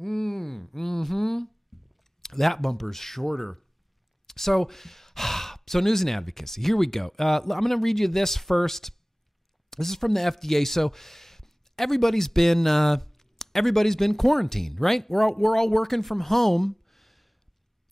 Mm, hmm That bumper's shorter. So, so news and advocacy. Here we go. Uh, I'm going to read you this first. This is from the FDA. So, everybody's been uh, everybody's been quarantined, right? We're all we're all working from home.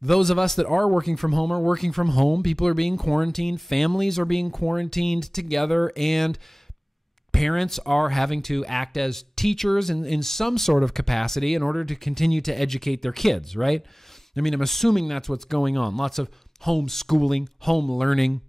Those of us that are working from home are working from home. People are being quarantined. Families are being quarantined together, and parents are having to act as teachers in, in some sort of capacity in order to continue to educate their kids, right? I mean, I'm assuming that's what's going on. Lots of homeschooling, home learning.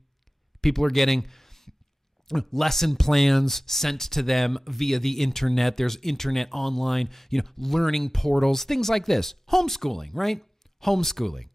People are getting lesson plans sent to them via the internet. There's internet online, you know, learning portals, things like this. Homeschooling, right? Homeschooling.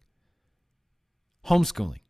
Homeschooling.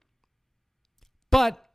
But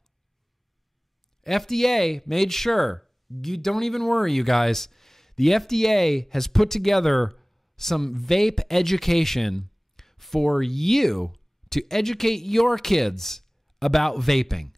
FDA made sure, you don't even worry, you guys. The FDA has put together some vape education for you to educate your kids about vaping.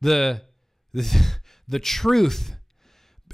The, the, the truth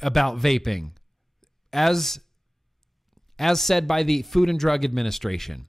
about vaping as as said by the Food and Drug Administration.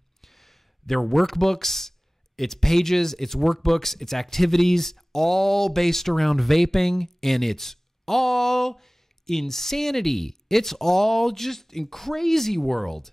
Their workbooks, its pages, its workbooks, its activities, all based around vaping, and it's all insanity. It's all just in crazy world.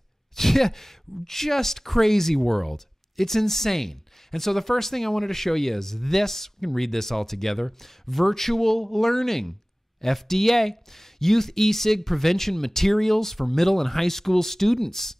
just crazy world. It's insane. And so the first thing I wanted to show you is this. We can read this all together. Virtual learning. FDA. Youth e-cig prevention materials for middle and high school students.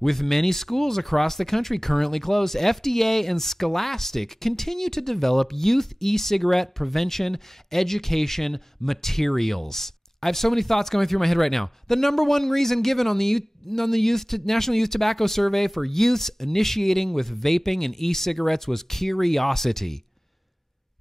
With many schools across the country currently closed, FDA and Scholastic continue to develop youth e cigarette prevention education materials. I have so many thoughts going through my head right now. The number one reason given on the youth, on the youth National Youth Tobacco Survey for youths initiating with vaping and e-cigarettes was curiosity.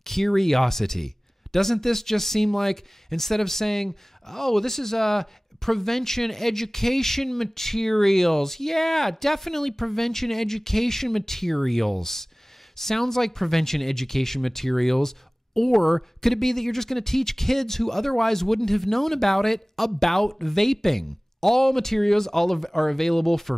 Curiosity. Doesn't this just seem like instead of saying, "Oh, this is a prevention education materials." Yeah, definitely prevention education materials. Sounds like prevention education materials or could it be that you're just going to teach kids who otherwise wouldn't have known about it about vaping? All materials all of, are available for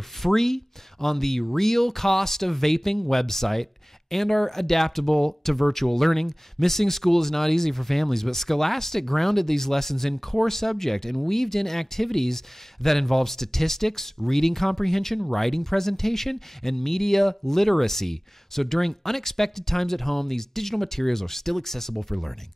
free on the Real Cost of Vaping website and are adaptable to virtual learning. Missing school is not easy for families, but Scholastic grounded these lessons in core subject and weaved in activities that involve statistics, reading comprehension, writing presentation, and media literacy. So during unexpected times at home, these digital materials are still accessible for learning.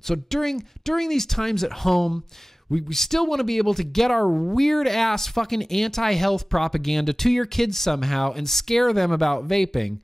So during during these times at home, we, we still want to be able to get our weird ass fucking anti health propaganda to your kids somehow and scare them about vaping.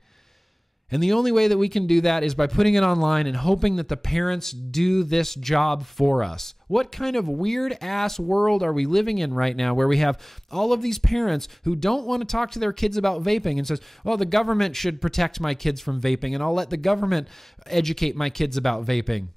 And the only way that we can do that is by putting it online and hoping that the parents do this job for us. What kind of weird ass world are we living in right now where we have all of these parents who don't want to talk to their kids about vaping and says, "Well, the government should protect my kids from vaping and I'll let the government educate my kids about vaping."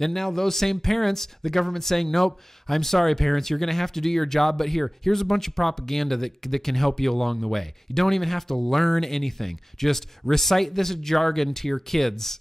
And now those same parents, the government saying, "Nope, I'm sorry, parents, you're going to have to do your job, but here, here's a bunch of propaganda that that can help you along the way. You don't even have to learn anything. Just recite this jargon to your kids.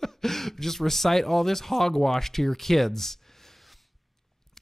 Just recite all this hogwash to your kids."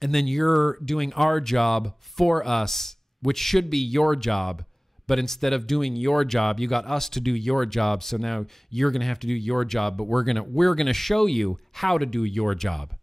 And then you're doing our job for us, which should be your job but instead of doing your job you got us to do your job. So now you're going to have to do your job but we're going to we're going to show you how to do your job.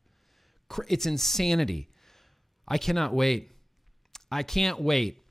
It's insanity. I cannot wait. I can't wait.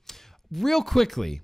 Real quickly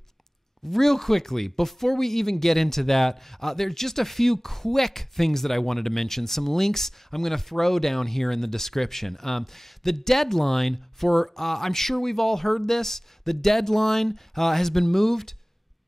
real quickly, before we even get into that, uh, there's just a few quick things that I wanted to mention. Some links I'm going to throw down here in the description. Um, the deadline for, uh, I'm sure we've all heard this, the deadline uh, has been moved.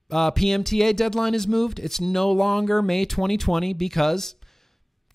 Uh, PMTA deadline is moved. It's no longer May 2020 because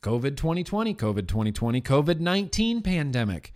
COVID 2020, COVID 2020, COVID 19 pandemic.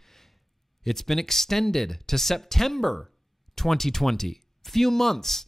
It's been extended to September 2020. Few months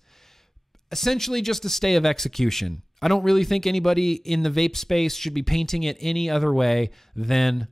essentially just a stay of execution. I don't really think anybody in the vape space should be painting it any other way than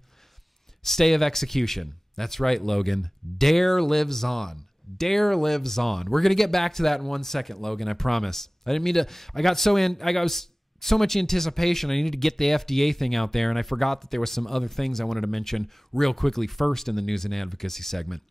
stay of execution. That's right, Logan. Dare lives on. Dare lives on. We're gonna get back to that in one second, Logan. I promise. I didn't mean to. I got so in. I got so much anticipation. I needed to get the FDA thing out there, and I forgot that there was some other things I wanted to mention real quickly first in the news and advocacy segment.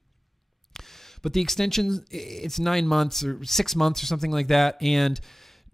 But the extension, it's nine months or six months or something like that. And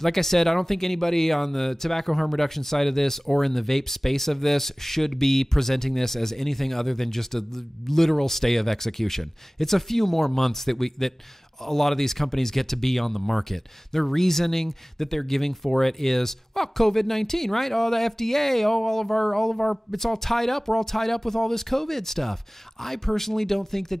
like I said, I don't think anybody on the tobacco harm reduction side of this or in the vape space of this should be presenting this as anything other than just a literal stay of execution. It's a few more months that we that a lot of these companies get to be on the market. The reasoning that they're giving for it is, well, COVID nineteen, right? Oh, the FDA, oh, all of our, all of our, it's all tied up. We're all tied up with all this COVID stuff. I personally don't think that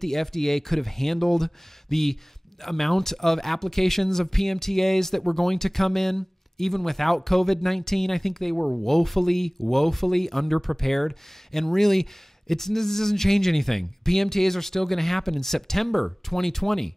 the FDA could have handled the amount of applications of PMTAs that were going to come in. Even without COVID 19, I think they were woefully, woefully underprepared. And really, it's, this doesn't change anything. PMTAs are still going to happen in September 2020.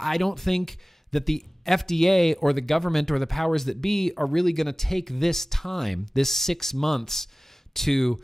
I don't think that the FDA or the government or the powers that be are really going to take this time, this six months, to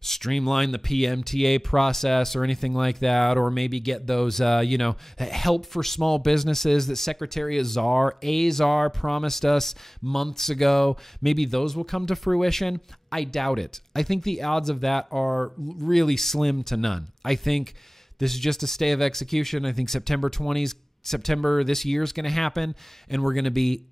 streamline the PMTA process or anything like that, or maybe get those, uh, you know, help for small businesses that Secretary Azar, Azar promised us months ago. Maybe those will come to fruition. I doubt it. I think the odds of that are really slim to none. I think this is just a stay of execution. I think September 20s, September this year is going to happen, and we're going to be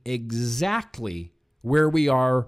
exactly where we are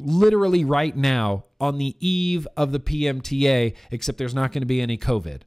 literally right now on the eve of the PMTA, except there's not going to be any COVID.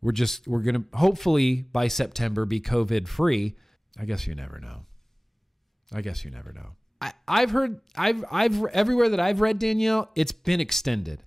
We're just, we're going to hopefully by September be COVID free. I guess you never know. I guess you never know. I, I've heard, I've, I've, everywhere that I've read, Danielle, it's been extended.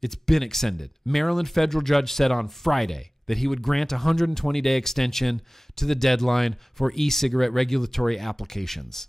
It's been extended. Maryland federal judge said on Friday that he would grant a 120 day extension to the deadline for e cigarette regulatory applications.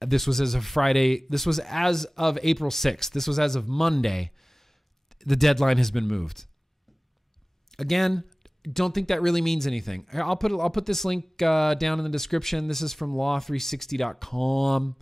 This was as of Friday. This was as of April 6th. This was as of Monday. The deadline has been moved. Again, don't think that really means anything. I'll put I'll put this link uh, down in the description. This is from law360.com.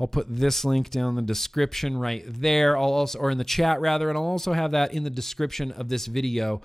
I'll put this link down in the description right there. I'll also or in the chat rather, and I'll also have that in the description of this video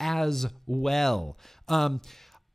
as well. Um,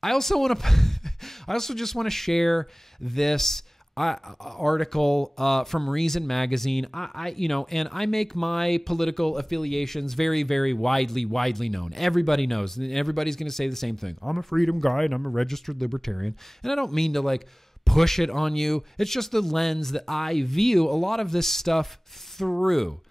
I also want to I also just want to share this uh, article uh, from Reason Magazine. I, I, you know, and I make my political affiliations very, very widely, widely known. Everybody knows, and everybody's going to say the same thing. I'm a freedom guy, and I'm a registered libertarian, and I don't mean to like push it on you. It's just the lens that I view a lot of this stuff through.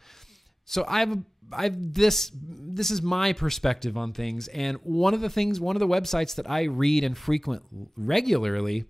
So I've I've this this is my perspective on things, and one of the things, one of the websites that I read and frequent regularly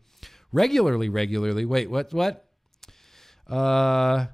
regularly, regularly. Wait, what? What? Uh,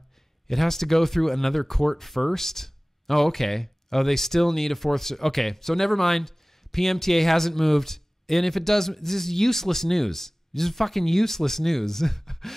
it has to go through another court first. Oh, okay. Oh, they still need a fourth. Okay, so never mind. PMTA hasn't moved, and if it does, this is useless news. This is fucking useless news.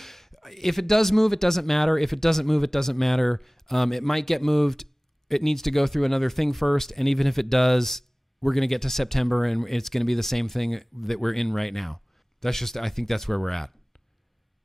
if it does move, it doesn't matter. If it doesn't move, it doesn't matter. Um, it might get moved. It needs to go through another thing first, and even if it does, we're going to get to September, and it's going to be the same thing that we're in right now. That's just, I think that's where we're at.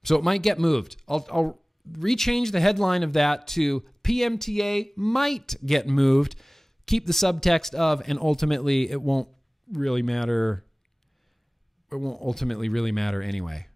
So it might get moved. I'll, I'll rechange the headline of that to PMTA might get moved. Keep the subtext of, and ultimately it won't really matter. It won't ultimately really matter anyway.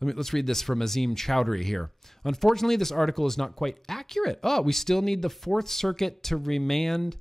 Let me, let's read this from Azim Chowdhury here. Unfortunately, this article is not quite accurate. Oh, we still need the Fourth Circuit to remand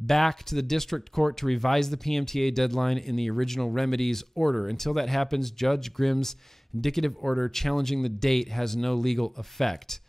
back to the district court to revise the PMTA deadline in the original remedies order. Until that happens, Judge Grimm's indicative order challenging the date has no legal effect.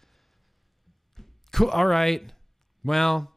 Cool. All right. Well,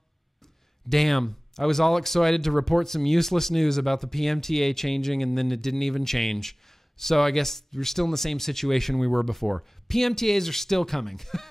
damn. I was all excited to report some useless news about the PMTA changing, and then it didn't even change. So I guess we're still in the same situation we were before. PMTAs are still coming.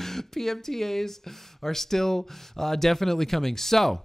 PMTAs are still uh, definitely coming. So,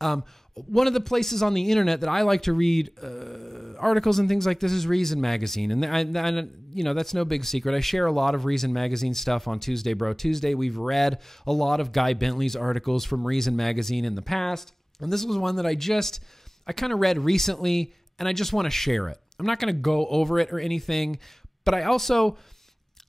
um, one of the places on the internet that I like to read uh, articles and things like this is Reason Magazine, and you know that's no big secret. I share a lot of Reason Magazine stuff on Tuesday, bro. Tuesday, we've read a lot of Guy Bentley's articles from Reason Magazine in the past, and this was one that I just I kind of read recently, and I just want to share it. I'm not going to go over it or anything, but I also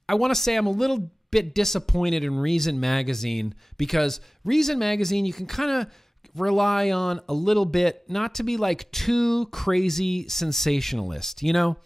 I want to say I'm a little bit disappointed in Reason Magazine because Reason Magazine, you can kind of rely on a little bit, not to be like too crazy sensationalist, you know?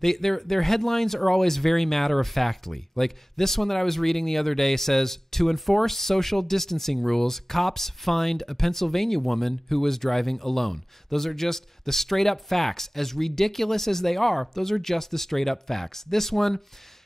They, their their headlines are always very matter of factly. Like this one that I was reading the other day says to enforce social distancing rules, cops find a Pennsylvania woman who was driving alone. Those are just the straight up facts. As ridiculous as they are, those are just the straight up facts. This one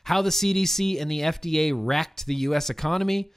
how the CDC and the FDA wrecked the US economy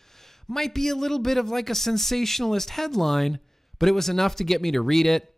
might be a little bit of like a sensationalist headline, but it was enough to get me to read it.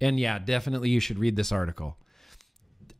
And yeah, definitely you should read this article.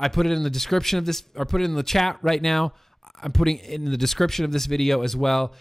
I put it in the description of this, or put it in the chat right now. I'm putting in the description of this video as well.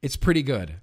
It's pretty good.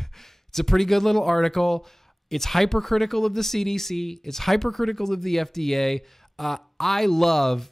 it's a pretty good little article. It's hypercritical of the CDC. It's hypercritical of the FDA. Uh, I love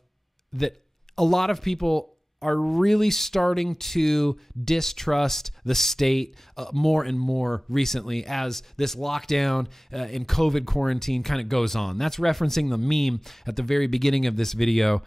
that a lot of people are really starting to distrust the state uh, more and more recently as this lockdown uh, and COVID quarantine kind of goes on. That's referencing the meme at the very beginning of this video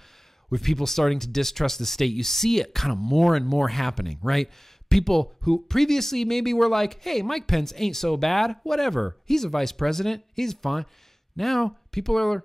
with people starting to distrust the state. You see it kind of more and more happening, right? People who previously maybe were like, hey, Mike Pence ain't so bad, whatever. He's a vice president, he's fine. Now people are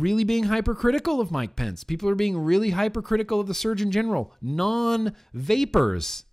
really being hypercritical of Mike Pence. People are being really hypercritical of the Surgeon General. Non vapors.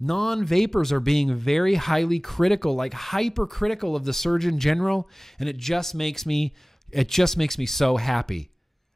Non vapors are being very highly critical, like hypercritical of the Surgeon General. And it just makes me, it just makes me so happy.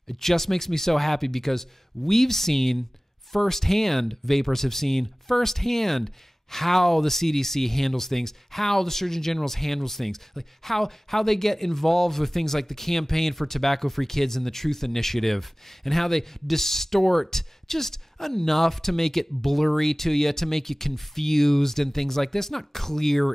It just makes me so happy because we've seen firsthand, vapors have seen firsthand how the CDC handles things, how the Surgeon General's handles things, like how how they get involved with things like the campaign for tobacco-free kids and the Truth Initiative, and how they distort just enough to make it blurry to you, to make you confused and things like this. Not clear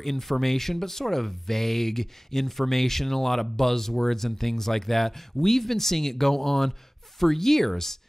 information, but sort of vague information and a lot of buzzwords and things like that. We've been seeing it go on for years.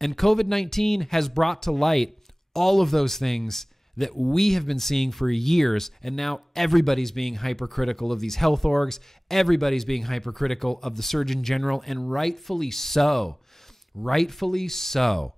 And COVID 19 has brought to light all of those things that we have been seeing for years. And now everybody's being hypercritical of these health orgs. Everybody's being hypercritical of the Surgeon General, and rightfully so. Rightfully so.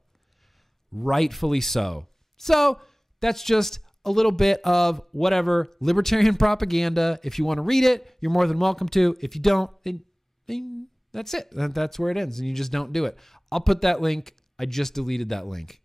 Rightfully so. So that's just a little bit of whatever libertarian propaganda. If you want to read it, you're more than welcome to. If you don't, then, then that's it. That's where it ends, and you just don't do it. I'll put that link. I just deleted that link.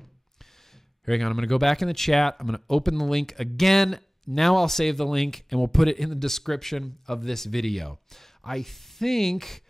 Hang on, I'm going to go back in the chat. I'm going to open the link again. Now I'll save the link and we'll put it in the description of this video. I think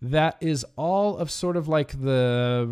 that is all of sort of like the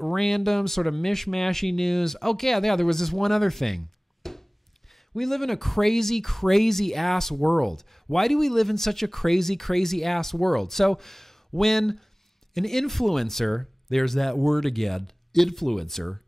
random sort of mishmashy news. Okay, yeah, there was this one other thing. We live in a crazy, crazy ass world. Why do we live in such a crazy, crazy ass world? So, when an influencer, there's that word again, influencer,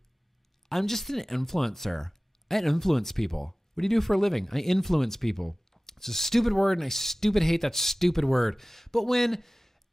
I'm just an influencer. I influence people. What do you do for a living? I influence people. It's a stupid word, and I stupid hate that stupid word. But when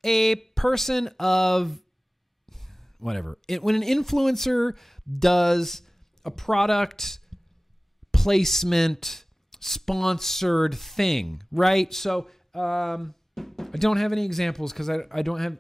a person of whatever, it, when an influencer does a product placement sponsored thing, right? So um, I don't have any examples because I, I don't have.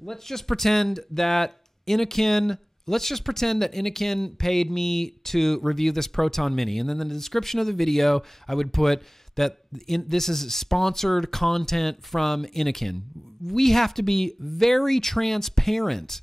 Let's just pretend that Innokin let's just pretend that Innokin paid me to review this Proton Mini. And then in the description of the video, I would put that in, this is sponsored content from Innokin. We have to be very transparent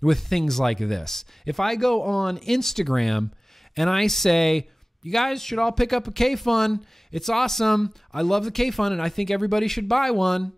with things like this. If I go on Instagram and I say, you guys should all pick up a Kayfun. It's awesome. I love the Kayfun and I think everybody should buy one.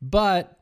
But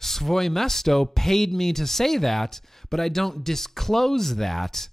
Svoi Mesto paid me to say that, but I don't disclose that.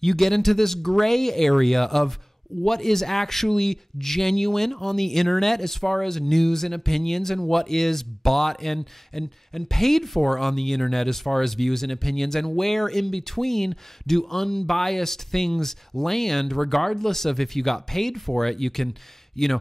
You get into this gray area of what is actually genuine on the internet as far as news and opinions and what is bought and and and paid for on the internet as far as views and opinions and where in between do unbiased things land regardless of if you got paid for it you can you know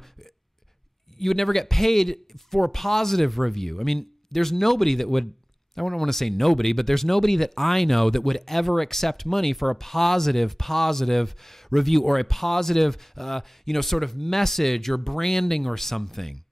you would never get paid for a positive review. I mean, there's nobody that would I don't want to say nobody, but there's nobody that I know that would ever accept money for a positive, positive review or a positive, uh, you know, sort of message or branding or something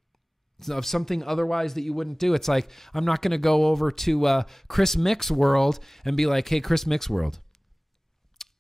of something otherwise that you wouldn't do. It's like I'm not going to go over to uh, Chris Mix World and be like, "Hey, Chris Mix World,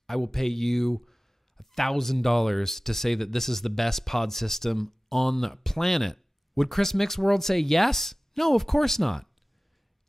I will pay you thousand dollars to say that this is the best pod system on the planet. Would Chris Mix World say yes? No, of course not.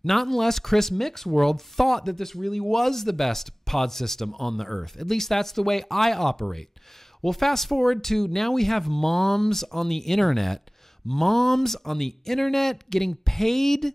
Not unless Chris Mick's Mixworld thought that this really was the best pod system on the earth. At least that's the way I operate. Well, fast forward to now we have moms on the internet, moms on the internet getting paid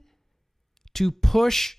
to push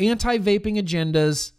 anti vaping agendas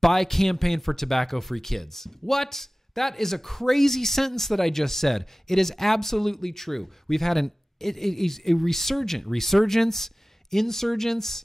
by Campaign for Tobacco Free Kids. What? That is a crazy sentence that I just said. It is absolutely true. We've had an it, it, a resurgent, resurgence, insurgence,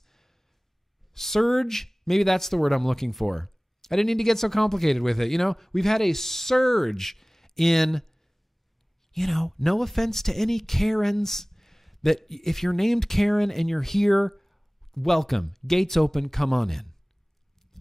surge. Maybe that's the word I'm looking for. I didn't need to get so complicated with it. You know, we've had a surge in, you know, no offense to any Karens, that if you're named Karen and you're here, welcome. Gates open, come on in.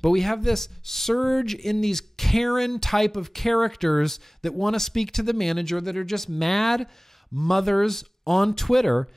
But we have this surge in these Karen type of characters that want to speak to the manager that are just mad mothers on Twitter.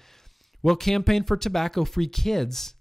Well, Campaign for Tobacco Free Kids,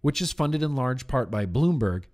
which is funded in large part by Bloomberg,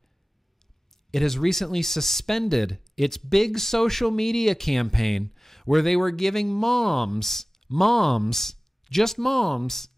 it has recently suspended its big social media campaign where they were giving moms, moms, just moms,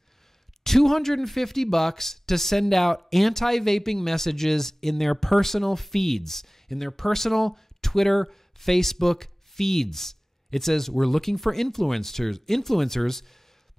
250 bucks to send out anti-vaping messages in their personal feeds, in their personal Twitter, Facebook feeds. It says we're looking for influencers, influencers,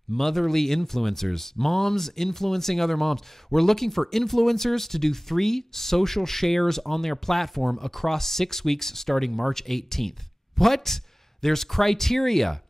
motherly influencers, moms influencing other moms. We're looking for influencers to do 3 social shares on their platform across 6 weeks starting March 18th. What? There's criteria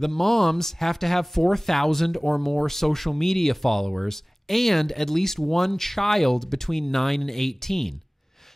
the moms have to have 4,000 or more social media followers and at least one child between 9 and 18.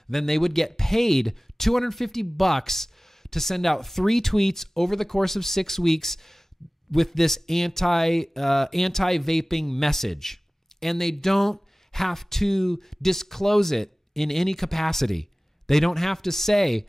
Then they would get paid 250 bucks to send out 3 tweets over the course of 6 weeks with this anti uh, anti-vaping message. And they don't have to disclose it in any capacity. They don't have to say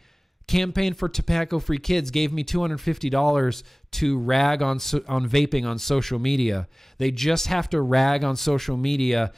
Campaign for Tobacco Free Kids gave me $250 to rag on on vaping on social media. They just have to rag on social media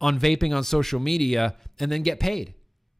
on vaping on social media and then get paid.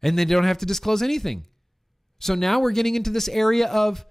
And they don't have to disclose anything. So now we're getting into this area of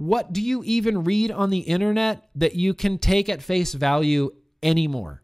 what do you even read on the internet that you can take at face value anymore?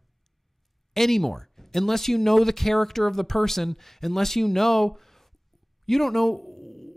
Anymore. Unless you know the character of the person, unless you know you don't know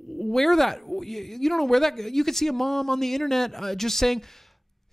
where that you don't know where that you could see a mom on the internet uh, just saying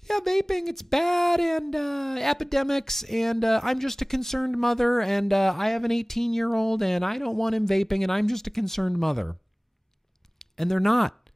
yeah vaping it's bad and uh, epidemics and uh, i'm just a concerned mother and uh, i have an 18 year old and i don't want him vaping and i'm just a concerned mother and they're not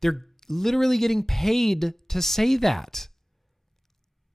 they're literally getting paid to say that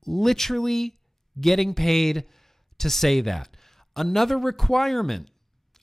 literally getting paid to say that another requirement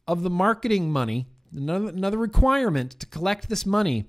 of the marketing money another, requirement to collect this money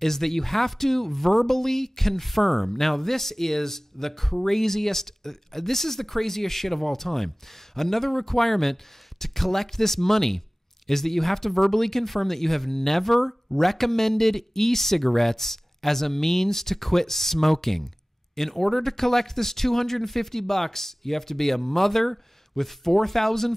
is that you have to verbally confirm. Now, this is the craziest, this is the craziest shit of all time. Another requirement to collect this money is that you have to verbally confirm that you have never recommended e cigarettes as a means to quit smoking. In order to collect this 250 bucks, you have to be a mother with 4,000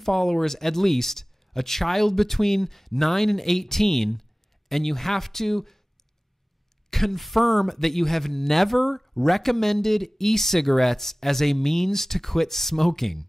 followers at least a child between 9 and 18 and you have to confirm that you have never recommended e-cigarettes as a means to quit smoking.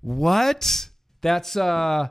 What? That's uh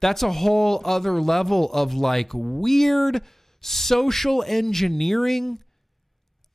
that's a whole other level of like weird social engineering.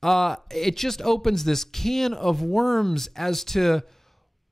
Uh it just opens this can of worms as to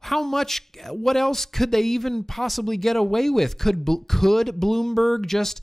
how much what else could they even possibly get away with could could bloomberg just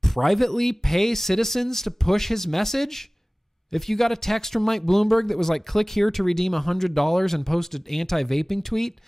privately pay citizens to push his message if you got a text from mike bloomberg that was like click here to redeem $100 and post an anti-vaping tweet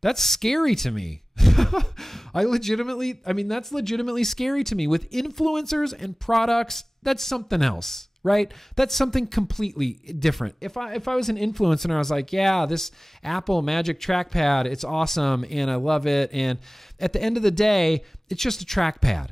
that's scary to me i legitimately i mean that's legitimately scary to me with influencers and products that's something else right? That's something completely different. If I if I was an influencer and I was like, yeah, this Apple Magic Trackpad, it's awesome and I love it, and at the end of the day, it's just a trackpad.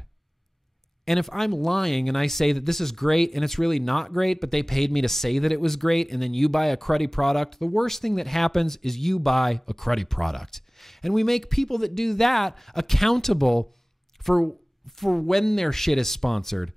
And if I'm lying and I say that this is great and it's really not great, but they paid me to say that it was great, and then you buy a cruddy product, the worst thing that happens is you buy a cruddy product. And we make people that do that accountable for for when their shit is sponsored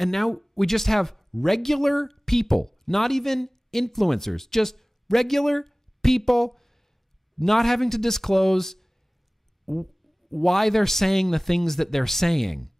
and now we just have regular people, not even influencers, just regular people not having to disclose why they're saying the things that they're saying.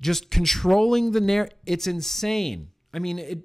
Just controlling the narrative. It's insane. I mean, it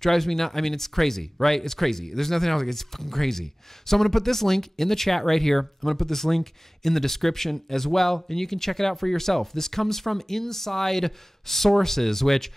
drives me nuts. I mean, it's crazy, right? It's crazy. There's nothing else. It's fucking crazy. So I'm going to put this link in the chat right here. I'm going to put this link in the description as well, and you can check it out for yourself. This comes from Inside Sources, which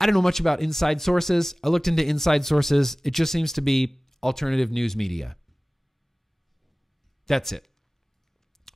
I don't know much about inside sources. I looked into inside sources. It just seems to be alternative news media. That's it.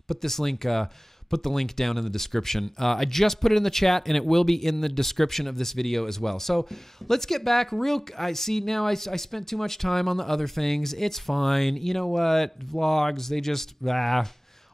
Put this link uh, put the link down in the description. Uh, I just put it in the chat, and it will be in the description of this video as well. So let's get back real. I see now. I, I spent too much time on the other things. It's fine. You know what? Vlogs they just ah,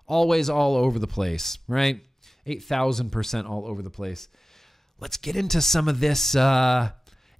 always all over the place, right? Eight thousand percent all over the place. Let's get into some of this uh,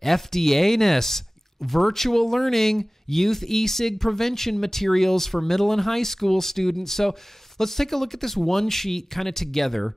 FDA ness. virtual learning, youth e cig prevention materials for middle and high school students. So let's take a look at this one sheet kind of together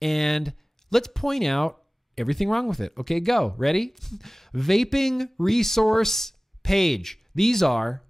and let's point out everything wrong with it. Okay, go. Ready? Vaping resource page. These are,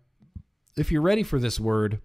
if you're ready for this word,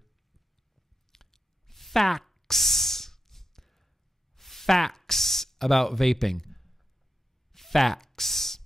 facts. Facts about vaping. Facts.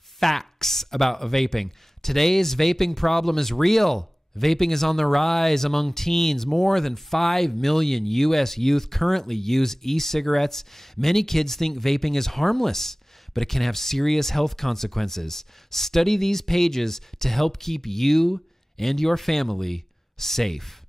Facts about vaping. Today's vaping problem is real. Vaping is on the rise among teens. More than 5 million U.S. youth currently use e cigarettes. Many kids think vaping is harmless, but it can have serious health consequences. Study these pages to help keep you and your family safe.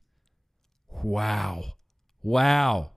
Wow. Wow.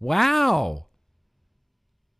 Wow.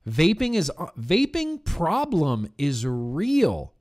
Vaping is vaping problem is real.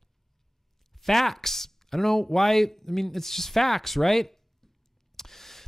Facts. I don't know why. I mean, it's just facts, right?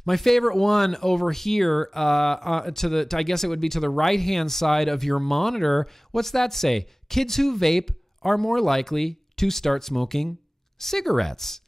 My favorite one over here, uh, uh, to the, to, I guess it would be to the right hand side of your monitor. What's that say? Kids who vape are more likely to start smoking cigarettes.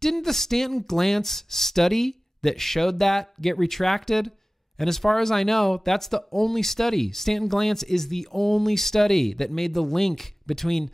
Didn't the Stanton Glantz study that showed that get retracted? And as far as I know, that's the only study. Stanton Glantz is the only study that made the link between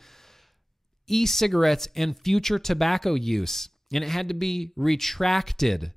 e cigarettes and future tobacco use. And it had to be retracted.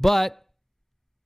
But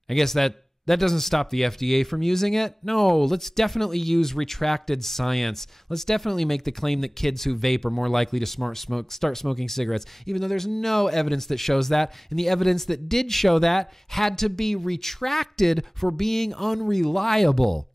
I guess that that doesn't stop the FDA from using it. No, let's definitely use retracted science. Let's definitely make the claim that kids who vape are more likely to smart smoke, start smoking cigarettes, even though there's no evidence that shows that. And the evidence that did show that had to be retracted for being unreliable.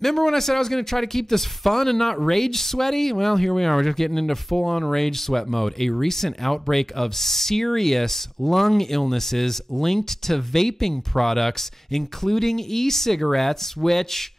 Remember when I said I was going to try to keep this fun and not rage sweaty? Well, here we are. We're just getting into full on rage sweat mode. A recent outbreak of serious lung illnesses linked to vaping products, including e cigarettes, which.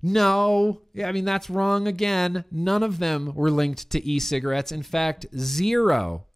No, I mean, that's wrong again. None of them were linked to e cigarettes. In fact, zero.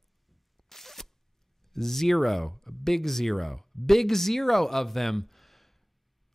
Zero. Big zero. Big zero of them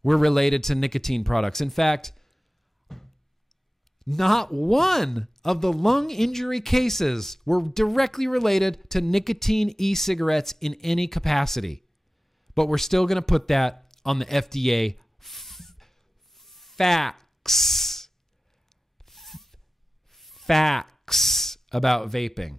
were related to nicotine products. In fact, not one of the lung injury cases were directly related to nicotine e cigarettes in any capacity. But we're still going to put that on the FDA facts. Facts about vaping.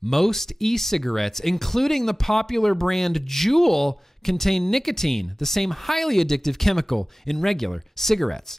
Most e cigarettes, including the popular brand Juul, contain nicotine, the same highly addictive chemical in regular cigarettes.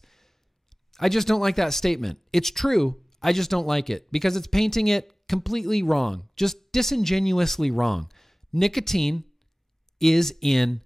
I just don't like that statement. It's true. I just don't like it because it's painting it completely wrong, just disingenuously wrong. Nicotine is in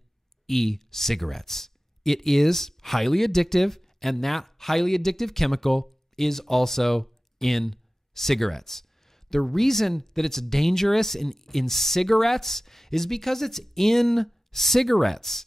e cigarettes. It is highly addictive, and that highly addictive chemical is also in cigarettes. The reason that it's dangerous in, in cigarettes is because it's in cigarettes.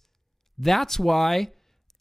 That's why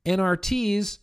NRTs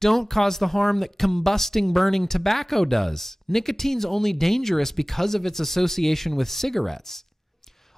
don't cause the harm that combusting burning tobacco does. Nicotine's only dangerous because of its association with cigarettes.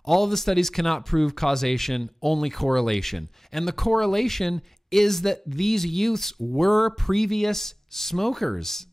All of the studies cannot prove causation, only correlation. And the correlation is that these youths were previous smokers.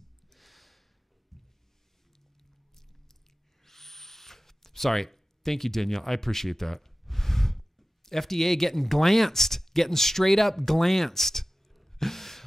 Sorry. Thank you, Danielle. I appreciate that. FDA getting glanced, getting straight up glanced.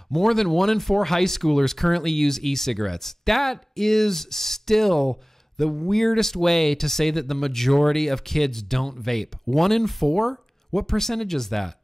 More than one in four high schoolers currently use e cigarettes. That is still the weirdest way to say that the majority of kids don't vape. One in four? What percentage is that?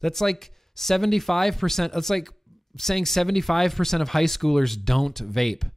That's like 75%. That's like saying 75% of high schoolers don't vape.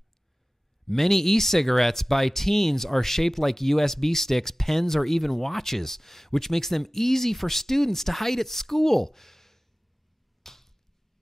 Many e cigarettes by teens are shaped like USB sticks, pens, or even watches, which makes them easy for students to hide at school.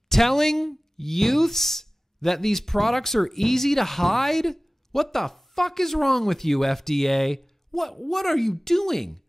Telling youths that these products are easy to hide? What the fuck is wrong with you, FDA? What, what are you doing?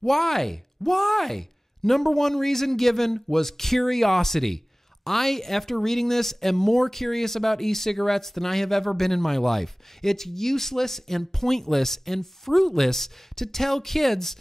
Why? Why? Number one reason given was curiosity. I, after reading this, am more curious about e cigarettes than I have ever been in my life. It's useless and pointless and fruitless to tell kids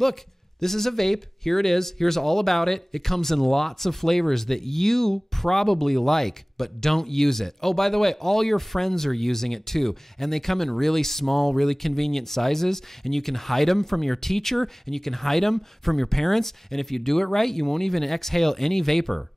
look, This is a vape. Here it is. Here's all about it. It comes in lots of flavors that you probably like, but don't use it. Oh, by the way, all your friends are using it too. And they come in really small, really convenient sizes. And you can hide them from your teacher and you can hide them from your parents. And if you do it right, you won't even exhale any vapor.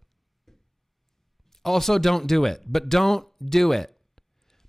Also, don't do it, but don't do it.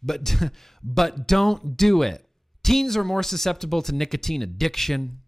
But, but don't do it. Teens are more susceptible to nicotine addiction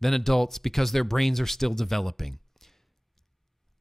than adults because their brains are still developing.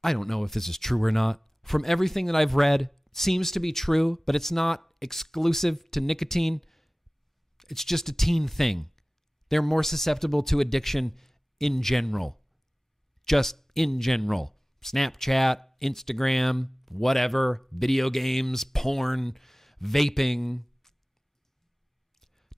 I don't know if this is true or not. From everything that I've read, seems to be true, but it's not exclusive to nicotine. It's just a teen thing. They're more susceptible to addiction in general. Just in general. Snapchat, Instagram, whatever, video games, porn, vaping,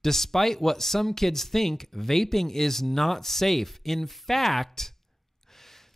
Despite what some kids think, vaping is not safe. In fact,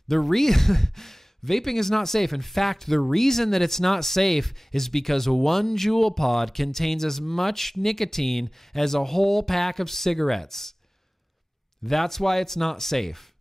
the re- vaping is not safe. In fact, the reason that it's not safe is because one Juul pod contains as much nicotine as a whole pack of cigarettes. That's why it's not safe.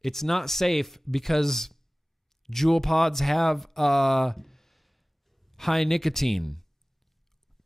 It's not safe because Juul pods have uh, high nicotine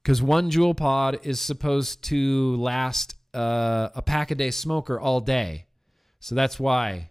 because one Juul pod is supposed to last uh, a pack a day smoker all day. So that's why.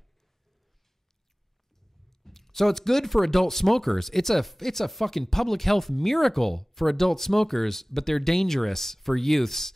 So it's good for adult smokers. It's a it's a fucking public health miracle for adult smokers, but they're dangerous for youths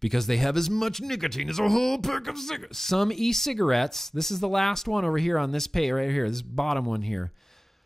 because they have as much nicotine as a whole pack of cigarettes. Some e-cigarettes, this is the last one over here on this page right here, this bottom one here.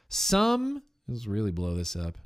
Some let's really blow this up.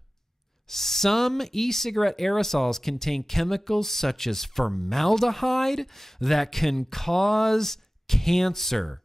Some e cigarette aerosols contain chemicals such as formaldehyde that can cause cancer.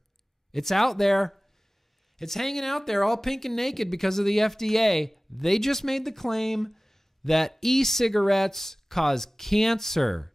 It's out there. It's hanging out there all pink and naked because of the FDA. They just made the claim that e cigarettes cause cancer.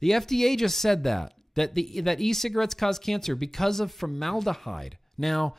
The FDA just said that. That, the, that e cigarettes cause cancer because of formaldehyde. Now,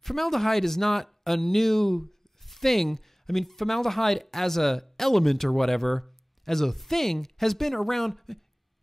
formaldehyde is not a new thing. I mean, formaldehyde as a element or whatever, as a thing, has been around,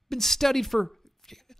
been studied for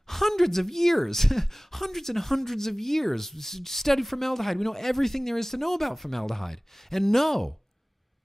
hundreds of years, hundreds and hundreds of years. Studied formaldehyde. We know everything there is to know about formaldehyde. And no,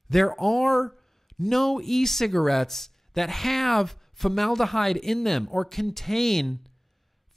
there are no e cigarettes that have formaldehyde in them or contain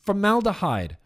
formaldehyde.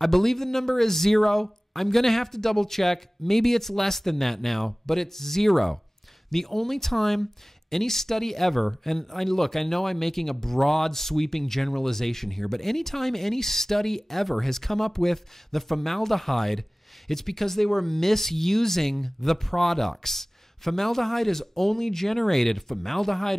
I believe the number is zero. I'm going to have to double check. Maybe it's less than that now, but it's zero. The only time any study ever, and I look, I know I'm making a broad sweeping generalization here, but anytime any study ever has come up with the formaldehyde, it's because they were misusing the products. Formaldehyde is only generated, formaldehyde,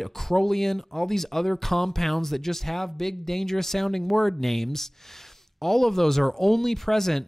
acrolein, all these other compounds that just have big, dangerous sounding word names. All of those are only present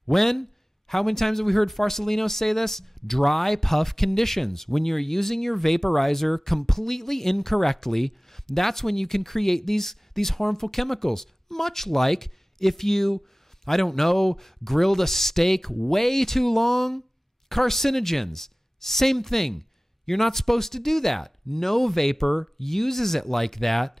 when? How many times have we heard Farsalinos say this? Dry puff conditions. When you're using your vaporizer completely incorrectly, that's when you can create these, these harmful chemicals. Much like if you, I don't know, grilled a steak way too long, carcinogens. Same thing. You're not supposed to do that. No vapor uses it like that.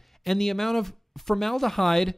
And the amount of formaldehyde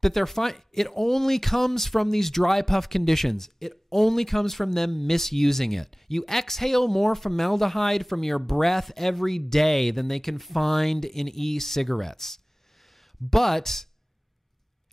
that they're fine. It only comes from these dry puff conditions. It only comes from them misusing it. You exhale more formaldehyde from your breath every day than they can find in e cigarettes. But,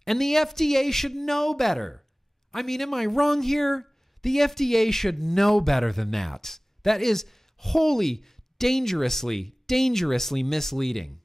and the FDA should know better. I mean, am I wrong here? The FDA should know better than that. That is wholly, dangerously, dangerously misleading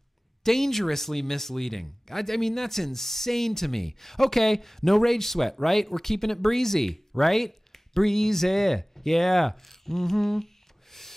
dangerously misleading. I, I, mean, that's insane to me. Okay, no rage sweat, right? We're keeping it breezy, right? Breezy. Yeah. Mm-hmm.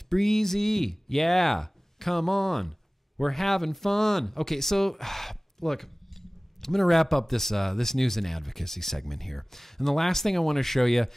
Breezy. Yeah. Come on. We're having fun. Okay, so look, I'm going to wrap up this uh, this news and advocacy segment here. And the last thing I want to show you,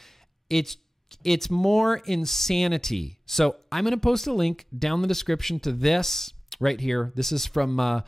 it's it's more insanity. So I'm going to post a link down the description to this right here. This is from uh,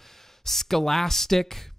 Scholastic.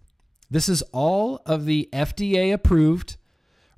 This is all of the FDA approved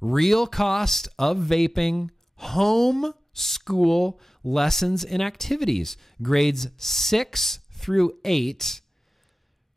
real cost of vaping home school lessons and activities, grades six through eight,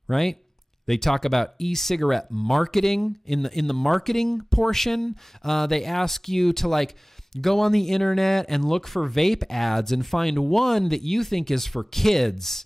right? They talk about e-cigarette marketing in the in the marketing portion. Uh, they ask you to like go on the internet and look for vape ads and find one that you think is for kids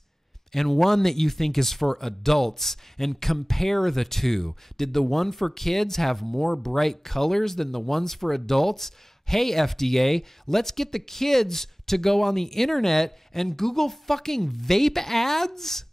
and one that you think is for adults and compare the two. Did the one for kids have more bright colors than the ones for adults? Hey, FDA, let's get the kids to go on the internet and Google fucking vape ads?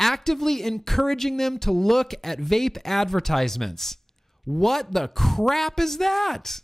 Actively encouraging them to look at vape advertisements. What the crap is that?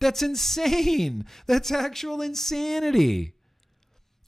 That's insane. That's actual insanity.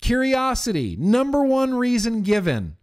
Curiosity, number one reason given.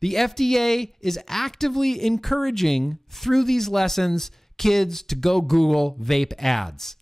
The FDA is actively encouraging through these lessons kids to go Google vape ads.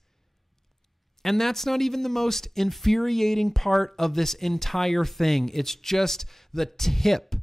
And that's not even the most infuriating part of this entire thing. It's just the tip,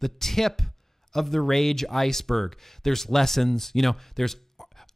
the tip of the rage iceberg. There's lessons, you know, there's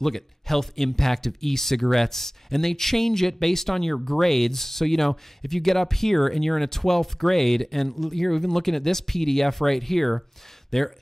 look at health impact of e-cigarettes and they change it based on your grades so you know if you get up here and you're in a 12th grade and you're even looking at this pdf right here there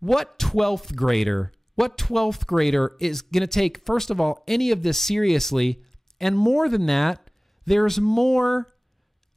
what 12th grader what 12th grader is going to take first of all any of this seriously and more than that there's more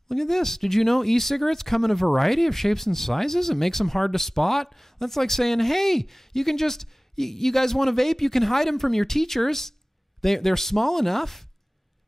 Look at this. Did you know e cigarettes come in a variety of shapes and sizes? It makes them hard to spot. That's like saying, hey, you can just you guys want to vape? You can hide them from your teachers. They, they're small enough.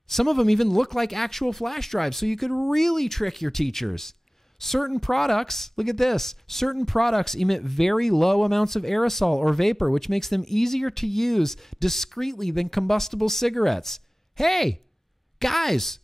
Some of them even look like actual flash drives, so you could really trick your teachers. Certain products, look at this, certain products emit very low amounts of aerosol or vapor, which makes them easier to use discreetly than combustible cigarettes. Hey, guys,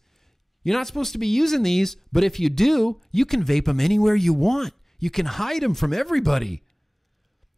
you're not supposed to be using these, but if you do, you can vape them anywhere you want. You can hide them from everybody.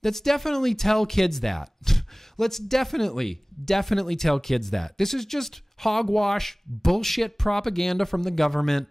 Let's definitely tell kids that. Let's definitely, definitely tell kids that. This is just hogwash, bullshit propaganda from the government.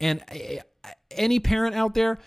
And eh, eh, any parent out there,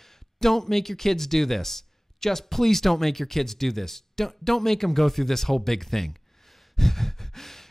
don't make your kids do this. Just please don't make your kids do this. Don't don't make them go through this whole big thing.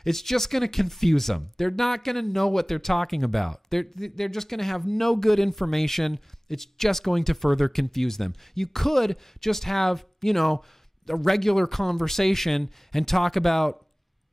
it's just going to confuse them. They're not going to know what they're talking about. They're they're just going to have no good information. It's just going to further confuse them. You could just have, you know, a regular conversation and talk about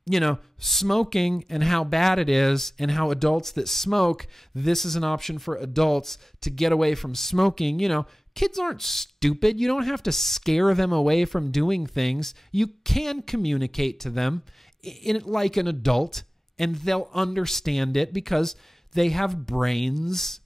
you know, smoking and how bad it is, and how adults that smoke, this is an option for adults to get away from smoking. You know, kids aren't stupid. You don't have to scare them away from doing things. You can communicate to them in like an adult and they'll understand it because they have brains.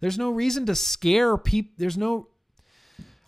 There's no reason to scare people. There's no.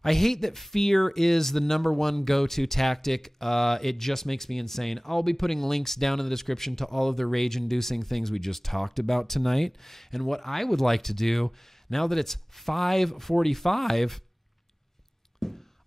I hate that fear is the number one go to tactic. Uh, it just makes me insane. I'll be putting links down in the description to all of the rage inducing things we just talked about tonight. And what I would like to do now that it's 545,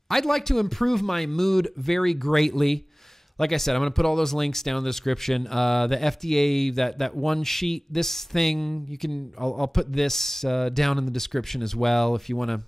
I'd like to improve my mood very greatly like I said, I'm going to put all those links down in the description. Uh, the FDA, that that one sheet, this thing, you can. I'll, I'll put this uh, down in the description as well if you want to.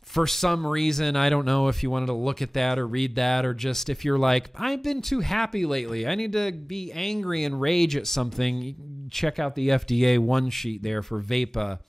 For some reason, I don't know if you wanted to look at that or read that, or just if you're like, I've been too happy lately. I need to be angry and rage at something. check out the FDA one sheet there for Vapa.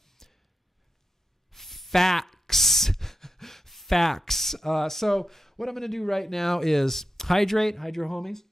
Facts. Facts. Uh, so what I'm going to do right now is hydrate, hydro homies.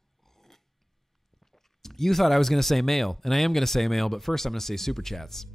You thought I was going to say mail, and I am going to say mail, but first I'm going to say super chats.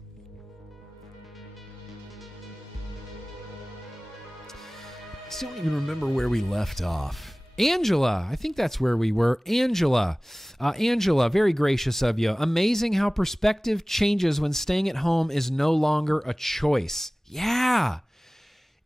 I still don't even remember where we left off. Angela, I think that's where we were. Angela, uh, Angela, very gracious of you. Amazing how perspective changes when staying at home is no longer a choice. Yeah,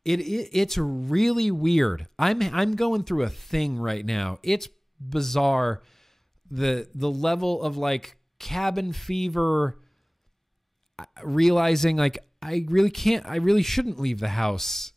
it, it it's really weird. I'm I'm going through a thing right now. It's bizarre the the level of like cabin fever uh, realizing like I really can't I really shouldn't leave the house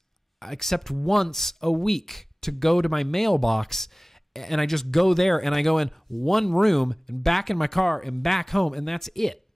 except once a week to go to my mailbox and I just go there and I go in one room and back in my car and back home and that's it.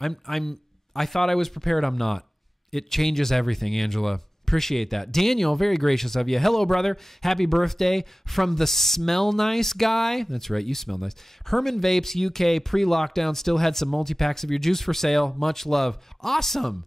I'm I'm I thought I was prepared I'm not. It changes everything, Angela. Appreciate that. Daniel, very gracious of you. Hello, brother. Happy birthday from the smell nice guy. That's right, you smell nice. Herman Vapes UK pre lockdown still had some multi packs of your juice for sale. Much love. Awesome.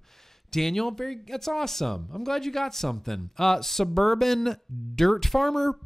Daniel, very that's awesome. I'm glad you got something. Uh, suburban dirt farmer.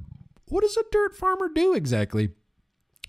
What does a dirt farmer do exactly?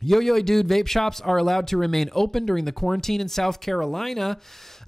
Yo Yo Dude vape shops are allowed to remain open during the quarantine in South Carolina.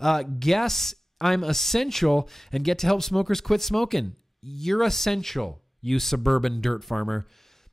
Uh, guess I'm essential and get to help smokers quit smoking. You're essential, you suburban dirt farmer.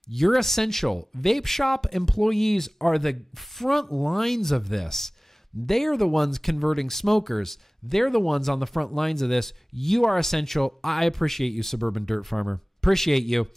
You're essential. Vape shop employees are the front lines of this. They are the ones converting smokers. They're the ones on the front lines of this. You are essential. I appreciate you, suburban dirt farmer. Appreciate you.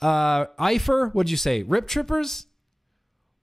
Uh, Eifer, what'd you say? Rip trippers?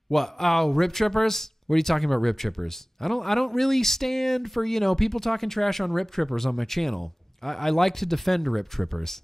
What? Oh, rip trippers? What are you talking about, rip trippers? I don't. I don't really stand for you know people talking trash on rip trippers on my channel. I, I like to defend rip trippers.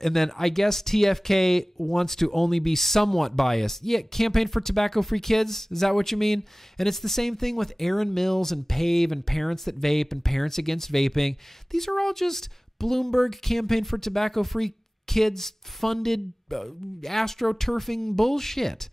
and then I guess TFK wants to only be somewhat biased. Yeah, campaign for tobacco free kids. Is that what you mean? And it's the same thing with Aaron Mills and Pave and parents that vape and parents against vaping. These are all just Bloomberg campaign for tobacco free kids funded uh, astroturfing bullshit.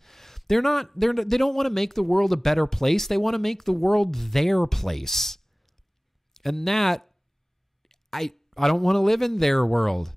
They're not they're they don't want to make the world a better place. They want to make the world their place. And that I I don't want to live in their world.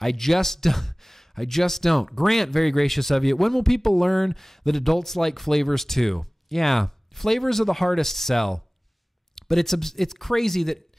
I just I just don't. Grant, very gracious of you. When will people learn that adults like flavors too? Yeah, flavors are the hardest sell. But it's it's crazy that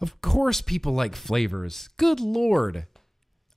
of course people like flavors. Good lord.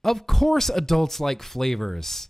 Of course adults like flavors.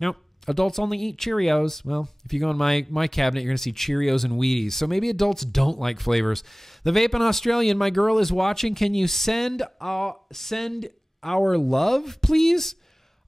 Now, adults only eat Cheerios. Well, if you go in my, my cabinet, you're going to see Cheerios and Wheaties. So maybe adults don't like flavors. The Vape in Australian, my girl is watching. Can you send uh, send our love, please?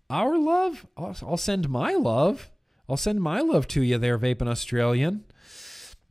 Our love? I'll, I'll send my love. I'll send my love to you there, Vape in Australian.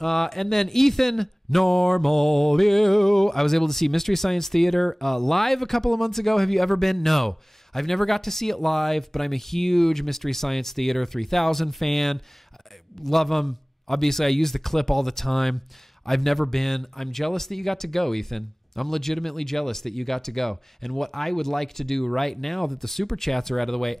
Uh, and then Ethan, normal view. I was able to see Mystery Science Theater uh, live a couple of months ago. Have you ever been? No. I've never got to see it live, but I'm a huge Mystery Science Theater 3000 fan. I love them. Obviously, I use the clip all the time. I've never been. I'm jealous that you got to go, Ethan. I'm legitimately jealous that you got to go. And what I would like to do right now that the super chats are out of the way,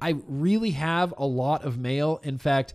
I really have a lot of mail. In fact,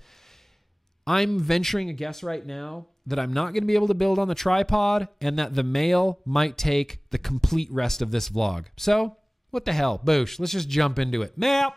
I'm venturing a guess right now that I'm not going to be able to build on the tripod and that the mail might take the complete rest of this vlog. So, what the hell? Boosh, let's just jump into it. Mail!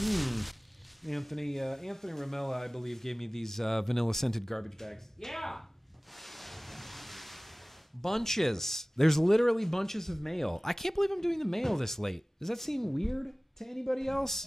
Mm. Anthony uh, Anthony Ramella, I believe, gave me these uh, vanilla scented garbage bags. Yeah bunches. There's literally bunches of mail. I can't believe I'm doing the mail this late. Does that seem weird to anybody else?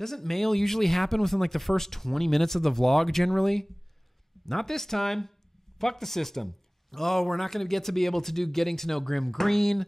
Doesn't mail usually happen within like the first 20 minutes of the vlog generally? Not this time. Fuck the system. Oh, we're not going to get to be able to do getting to know Grimm Green.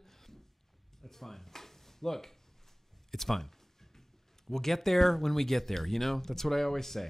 That's fine. Look, it's fine. We'll get there when we get there, you know? That's what I always say.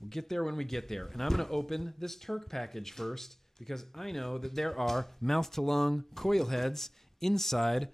We'll get there when we get there. And I'm going to open this Turk package first because I know that there are mouth to lung coil heads inside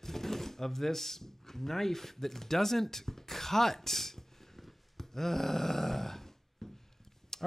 of this knife that doesn't cut. All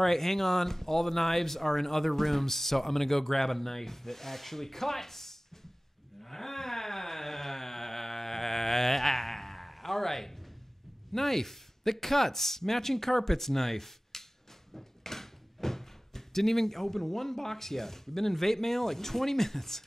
right, hang on. All the knives are in other rooms, so I'm to go grab a knife that actually cuts. Ah. All right. Knife that cuts. Matching carpets knife. Didn't even open one box yet. We've been in vape mail like 20 minutes.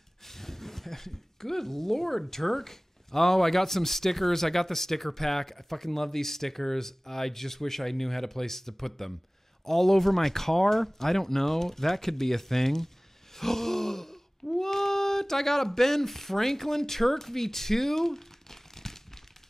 Good lord, Turk. Oh, I got some stickers. I got the sticker pack. I fucking love these stickers. I just wish I knew how to place to put them. All over my car? I don't know. That could be a thing. what? I got a Ben Franklin Turk V2?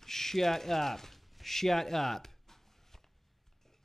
Shut up. Shut up.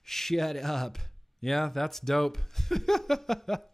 Shut up. Yeah, that's dope.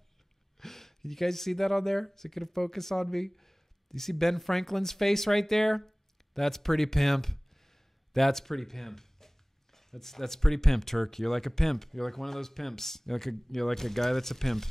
You guys see that on there? Is it going to focus on me? Do you see Ben Franklin's face right there? That's pretty pimp. That's pretty pimp. That's that's pretty pimp, Turk. You're like a pimp. You're like one of those pimps. You're like a you're like a guy that's a pimp.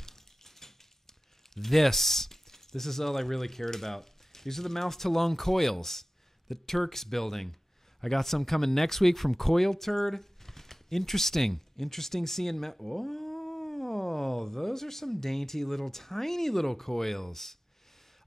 This, this is all I really cared about. These are the mouth to lung coils that Turk's building. I got some coming next week from Coil Turd. Interesting. Interesting seeing. Ma- oh, those are some dainty little, tiny little coils.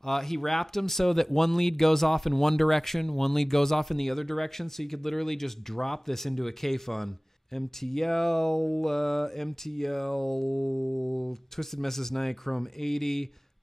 Uh, he wrapped them so that one lead goes off in one direction, one lead goes off in the other direction. So you could literally just drop this into a Kayfun. MTL, uh, MTL, Twisted Messes Nichrome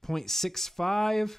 80.65,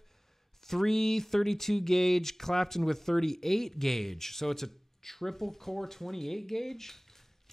332 gauge, Clapton with 38 gauge. So it's a triple core 28 gauge.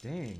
Dang.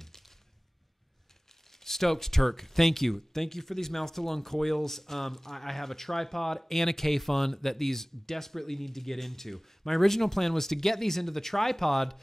Stoked Turk. Thank you. Thank you for these mouth to lung coils. Um, I, I have a tripod and a Kayfun that these desperately need to get into. My original plan was to get these into the tripod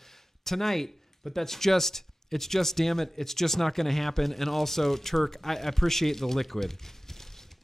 tonight, but that's just, it's just, damn it, it's just not going to happen. And also, Turk, I appreciate the liquid.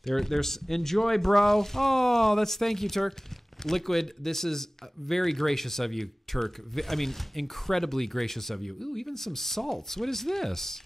There, there's enjoy, bro. Oh, that's thank you, Turk. Liquid, this is very gracious of you, Turk. I mean, incredibly gracious of you. Ooh, even some salts. What is this?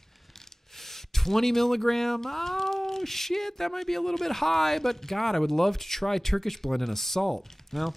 20 milligram. Oh, shit. That might be a little bit high, but God, I would love to try Turkish blend and a salt. Well,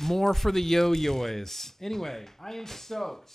more for the yo yo's. Anyway, I am stoked.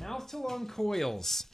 Mouth to lung coils.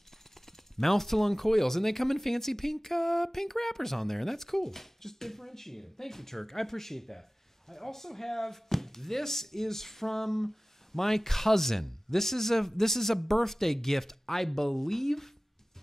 Mouth to lung coils. And they come in fancy pink uh, pink wrappers on there. And that's cool. Just differentiated. Thank you, Turk. I appreciate that. I also have this is from my cousin. This is a this is a birthday gift, I believe.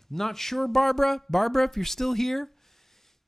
Not sure, Barbara. Barbara, if you're still here.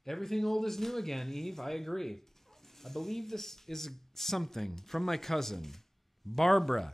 Everything old is new again, Eve. I agree. I believe this is something from my cousin, Barbara.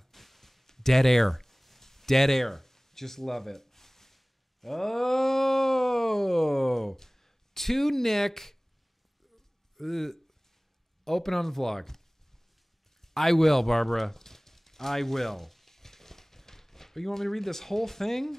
Dead air. Dead air. Just love it. Oh. To Nick. Uh, open on the vlog. I will, Barbara. I will. But you want me to read this whole thing?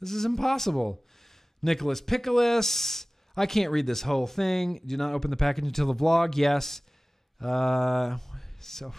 This is impossible. Nicholas Pickles. I can't read this whole thing. Do not open the package until the vlog. Yes. Uh, so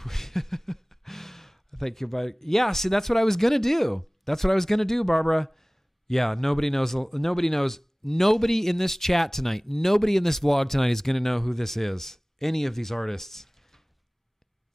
thank you, but yeah. See, that's what I was gonna do. That's what I was gonna do, Barbara. Yeah. Nobody knows. Nobody knows. Nobody in this chat tonight. Nobody in this vlog tonight is gonna know who this is. Any of these artists.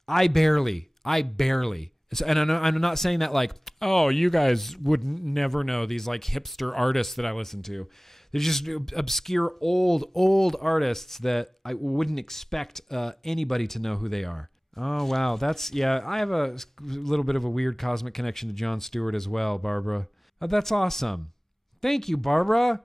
I barely. I barely. And I'm not saying that like, oh, you guys would never know these like hipster artists that I listen to. They're just obscure old, old artists that I wouldn't expect uh, anybody to know who they are. Oh wow, that's yeah. I have a little bit of a weird cosmic connection to John Stewart as well, Barbara. Oh, that's awesome. Thank you, Barbara.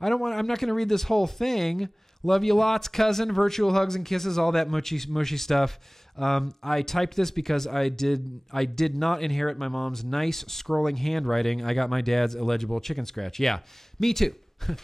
I don't want. I'm not going to read this whole thing. Love you lots, cousin. Virtual hugs and kisses, all that mushy, mushy stuff. Um, I typed this because I did I did not inherit my mom's nice scrolling handwriting. I got my dad's illegible chicken scratch. Yeah, me too.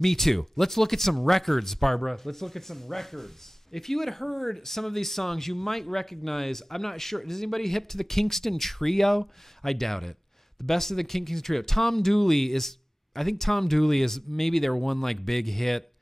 me too. Let's look at some records, Barbara. Let's look at some records. If you had heard some of these songs, you might recognize. I'm not sure. Does anybody hip to the Kingston Trio? I doubt it. The best of the Kingston Trio. Tom Dooley is. I think Tom Dooley is maybe their one like big hit.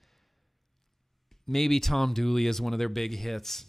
Maybe Tom Dooley is one of their big hits.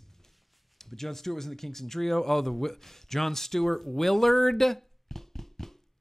But John Stewart was in the Kingston Trio. Oh, the John Stewart Willard.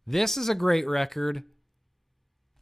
This is a great record.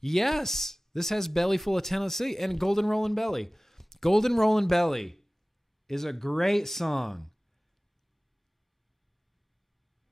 Yes, this has Belly Full of Tennessee and Golden Rollin' Belly. Golden Rollin' Belly is a great song.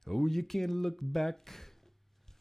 Oh, you can't look back.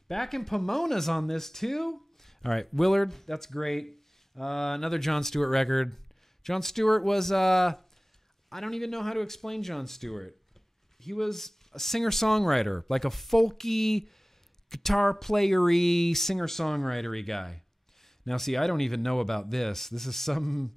Back in Pomona's on this too. All right, Willard, that's great. Uh, another John Stewart record. John Stewart was uh, I don't even know how to explain John Stewart. He was a singer songwriter, like a folky, guitar playery, singer songwritery guy. Now, see, I don't even know about this. This is some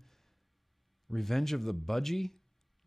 Revenge of the Budgie?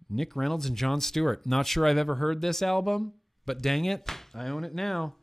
Nick Reynolds and John Stewart. Not sure I've ever heard this album, but dang it, I own it now.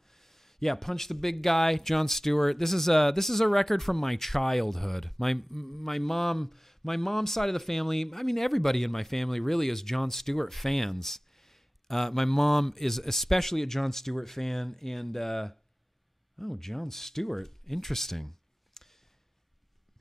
Yeah, Punch the Big Guy, John Stewart. This is a this is a record from my childhood. My my mom my mom's side of the family, I mean, everybody in my family really is John Stewart fans. Uh, my mom is especially a John Stewart fan, and uh, oh, John Stewart, interesting.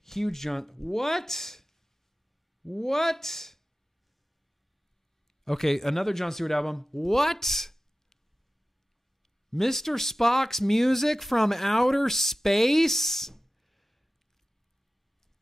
Huge John. What? What? Okay, another John Stewart album. What? Mr. Spock's music from outer space?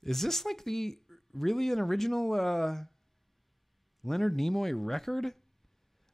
Is this like the really an original uh, Leonard Nimoy record?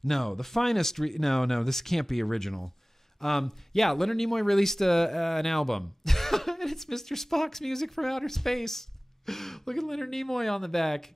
No, the finest. Re- no, no, this can't be original. Um, yeah, Leonard Nimoy released a, uh, an album, and it's Mr. Spock's music from outer space. Look at Leonard Nimoy on the back.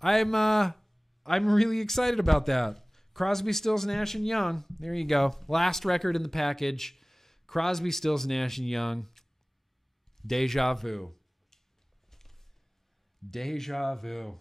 I'm uh I'm really excited about that. Crosby, Stills, Nash and Young. There you go. Last record in the package. Crosby, Stills, Nash and Young. Deja vu. Deja vu.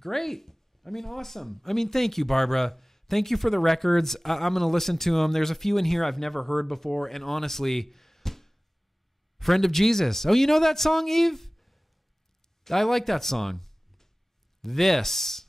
Great. I mean, awesome. I mean, thank you, Barbara. Thank you for the records. I- I'm going to listen to them. There's a few in here I've never heard before. And honestly, Friend of Jesus. Oh, you know that song, Eve? I like that song. This.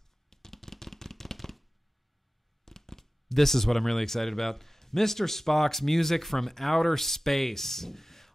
This is what I'm really excited about. Mr. Spock's music from outer space.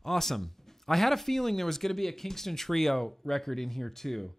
Awesome. I had a feeling there was going to be a Kingston Trio record in here too.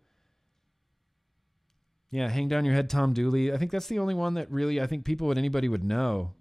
Yeah, Hang Down Your Head, Tom Dooley. I think that's the only one that really I think people would anybody would know.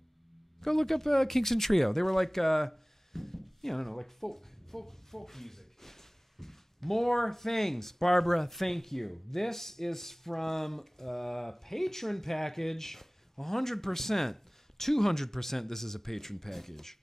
Go look up uh, Kingston Trio. They were like, uh, yeah, I don't know, like folk, folk, folk music. More things, Barbara. Thank you. This is from uh, patron package, 100%, 200%. This is a patron package.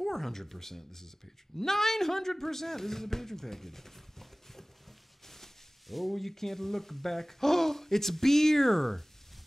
400%. This is a patron. 900%. This is a patron package. Oh, you can't look back. Oh, it's beer.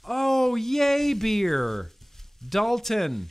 Oh, yay, beer. Dalton.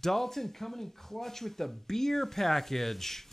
Dalton coming in clutch with the beer package.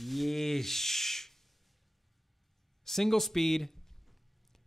Yeesh. Single speed.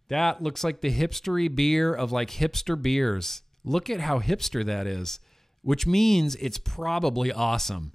That looks like the hipstery beer of like hipster beers. Look at how hipster that is, which means it's probably awesome.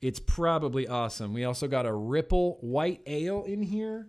It's probably awesome. We also got a Ripple White Ale in here.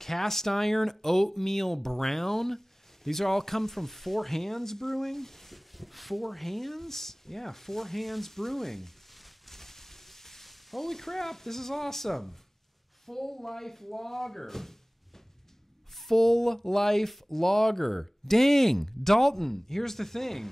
Cast iron oatmeal brown. These are all come from Four Hands Brewing. Four Hands? Yeah, Four Hands Brewing. Holy crap, this is awesome. Full Life Lager. Full Life Lager. Dang, Dalton, here's the thing.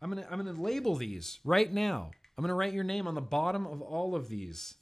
I'm going to I'm going to label these right now. I'm going to write your name on the bottom of all of these.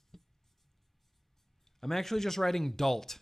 I'm actually just writing Dalt.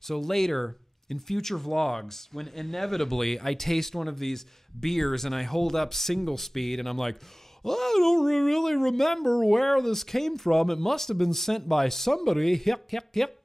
So later in future vlogs, when inevitably I taste one of these beers and I hold up single speed and I'm like, I don't re- really remember where this came from. It must have been sent by somebody. Hip, hip, hip.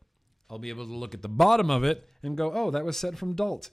I'll be able to look at the bottom of it and go, oh, that was sent from Dalt.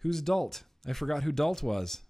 Who's Dalt? I forgot who Dalt was.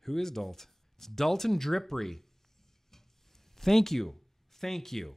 Who is Dalt? It's Dalton Drippery. Thank you. Thank you.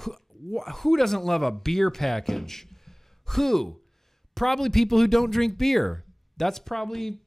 Who, who doesn't love a beer package? Who? Probably people who don't drink beer. That's probably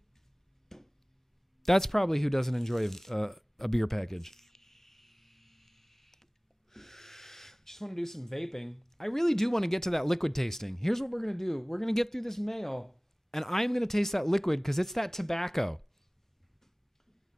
that's probably who doesn't enjoy a, a beer package. Just want to do some vaping. I really do want to get to that liquid tasting. Here's what we're going to do. We're going to get through this mail and I'm going to taste that liquid cuz it's that tobacco.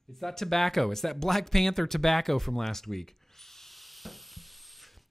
It's that tobacco. It's that Black Panther tobacco from last week.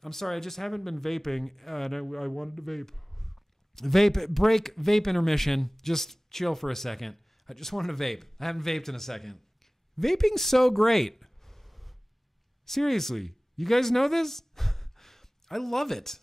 I'm sorry, I just haven't been vaping, and I, I wanted to vape. Vape break, vape intermission. Just chill for a second. I just wanted to vape. I haven't vaped in a second. Vaping's so great. Seriously, you guys know this? I love it.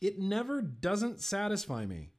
It never doesn't satisfy me.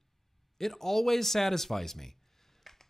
It always satisfies me.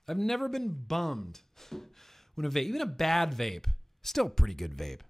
I've never been bummed when a vape, even a bad vape, still pretty good vape.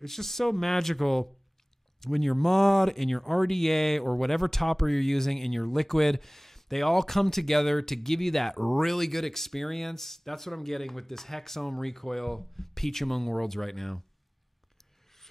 It's just so magical when your mod and your RDA or whatever topper you're using and your liquid, they all come together to give you that really good experience. That's what I'm getting with this Hexohm Recoil Peach Among Worlds right now.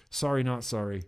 Sorry, not sorry.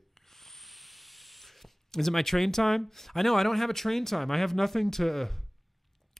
Is it my train time? I know I don't have a train time. I have nothing to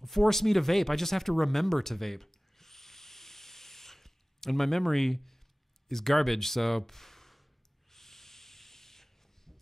force me to vape. I just have to remember to vape. And my memory is garbage, so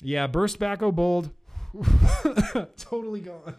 yeah, Burst Backo Bold. totally gone.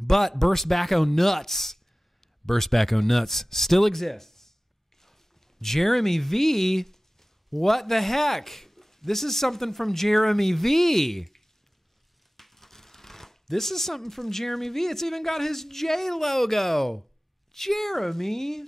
But Burst Backo Nuts. Burst Backo Nuts still exists. Jeremy V. What the heck? This is something from Jeremy V. This is something from Jeremy V. It's even got his J logo. Jeremy.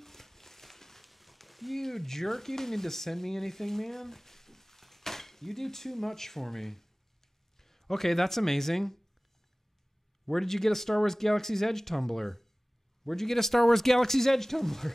You jerk. You didn't need to send me anything, man. You do too much for me. Okay, that's amazing. Where did you get a Star Wars Galaxy's Edge tumbler? Where'd you get a Star Wars Galaxy's Edge tumbler?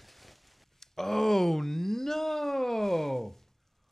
oh no!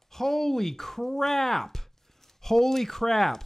Holy crap. Holy crap.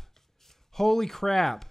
Holy crap.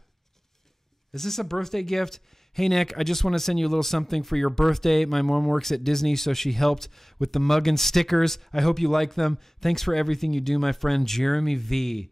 Is this a birthday gift? Hey, Nick, I just want to send you a little something for your birthday. My mom works at Disney, so she helped with the mug and stickers. I hope you like them. Thanks for everything you do, my friend Jeremy V.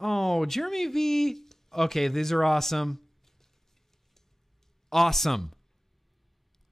Oh, Jeremy V. Okay, these are awesome. Awesome.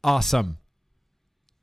Awesome.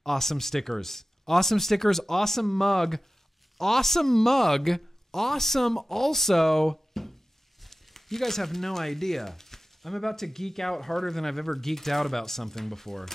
Awesome stickers. Awesome stickers. Awesome mug. Awesome mug. Awesome also. You guys have no idea. I'm about to geek out harder than I've ever geeked out about something before.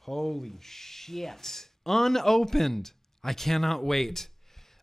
Holy shit. Unopened. I cannot wait.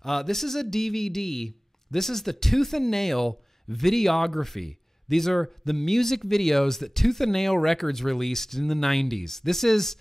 Uh, this is a DVD. This is the Tooth and Nail videography. These are the music videos that Tooth and Nail Records released in the 90s. This is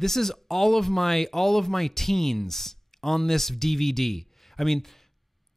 this is all of my all of my teens on this DVD. I mean,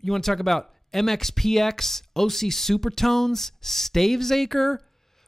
you want to talk about MXPX, OC Supertones, Stavesacre,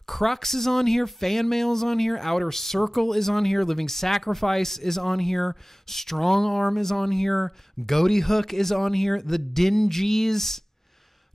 Crux is on here, Fan Mail is on here, Outer Circle is on here, Living Sacrifice is on here, Strong Arm is on here, Ghoti Hook is on here, The Dingees,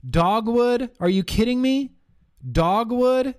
Dogwood. Are you kidding me? Dogwood.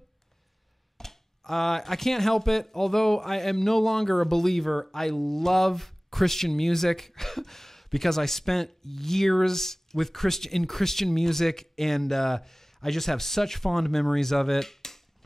Uh, I can't help it. Although I am no longer a believer, I love Christian music because I spent years with Christian in Christian music, and uh, I just have such fond memories of it.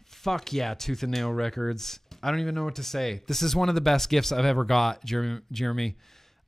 Fuck yeah, Tooth and Nail Records. I don't even know what to say. This is one of the best gifts I've ever got, Jeremy. Jeremy.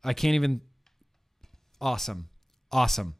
I can't even. Awesome, awesome.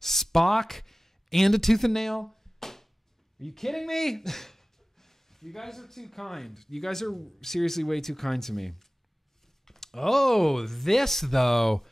Spock and a tooth and nail. Are you kidding me? you guys are too kind. You guys are seriously way too kind to me. Oh, this though.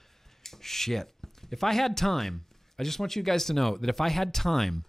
Shit. If I had time, I just want you guys to know that if I had time,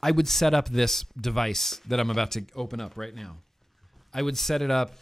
I would set up this device that I'm about to open up right now. I would set it up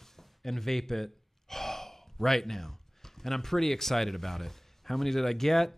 and vape it right now. And I'm pretty excited about it. How many did I get?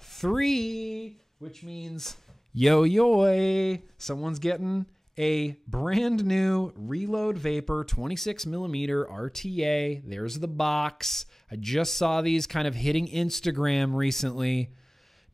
Three, which means yo yo, someone's getting a brand new Reload Vapor 26 millimeter RTA. There's the box. I just saw these kind of hitting Instagram recently.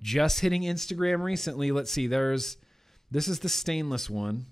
Just hitting Instagram recently. Let's see. There's this is the stainless one.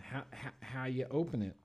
How, how, how you open it?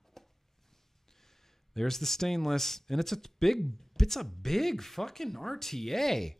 There's the stainless, and it's a big. It's a big fucking RTA.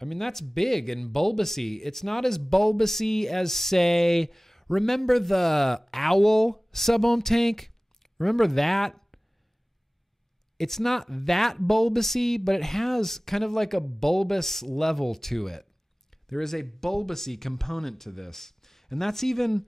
I mean, that's big and bulbousy. It's not as bulbousy as, say, remember the owl sub ohm tank? Remember that? It's not that bulbousy, but it has kind of like a bulbous level to it. There is a bulbousy component to this. And that's even,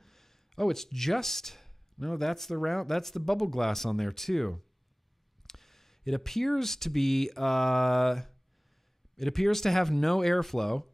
oh, it's just, no, that's the round, that's the bubble glass on there too. It appears to be, uh, it appears to have no airflow.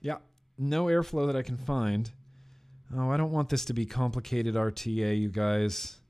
Yeah, no airflow that I can find. Oh, I don't want this to be complicated RTA, you guys.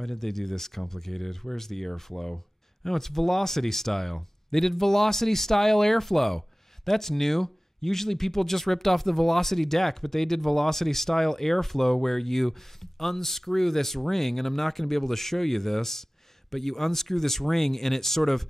Why did they do this complicated? Where's the airflow? Oh, it's velocity style. They did velocity style airflow. That's new. Usually people just ripped off the velocity deck, but they did velocity style airflow where you unscrew this ring, and I'm not going to be able to show you this, but you unscrew this ring and it sort of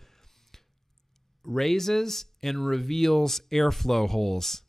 raises and reveals airflow holes.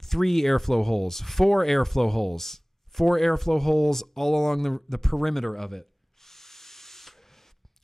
Three airflow holes, four airflow holes, four airflow holes all along the, the perimeter of it.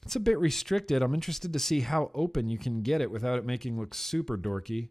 It's a bit restricted. I'm interested to see how open you can get it without it making look super dorky.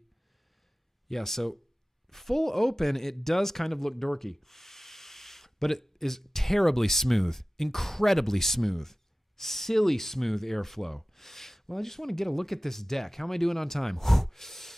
Yeah, so full open, it does kind of look dorky, but it is terribly smooth, incredibly smooth, silly smooth airflow. Well, I just want to get a look at this deck. How am I doing on time? Whew.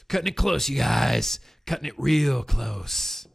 Cutting it close, you guys. Cutting it real close.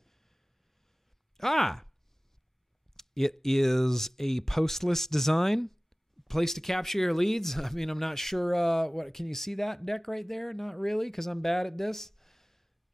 Ah, it is a postless design. Place to capture your leads. I mean, I'm not sure. Uh, what can you see that deck right there? Not really, because I'm bad at this.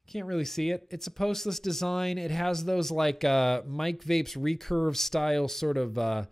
Can't really see it. It's a postless design. It has those like uh, Mike Vapes recurve style sort of. Uh,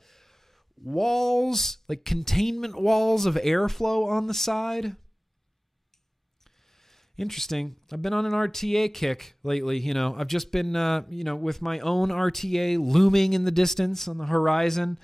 walls, like containment walls of airflow on the side. Interesting. I've been on an RTA kick lately. You know, I've just been, uh, you know, with my own RTA looming in the distance on the horizon.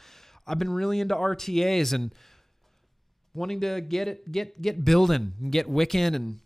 I've been really into RTAs and wanting to get it get get building and get wicking and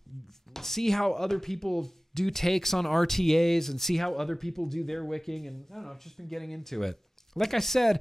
see how other people do takes on RTAs and see how other people do their wicking and I don't know, I've just been getting into it. Like I said,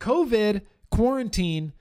COVID quarantine,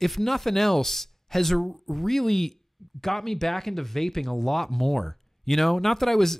if nothing else, has really got me back into vaping a lot more. You know, not that I was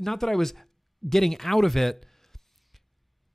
not that I was getting out of it,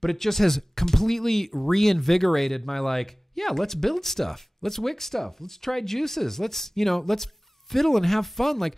but it just has completely reinvigorated my like, yeah, let's build stuff. Let's wick stuff. Let's try juices. Let's, you know, let's fiddle and have fun. Like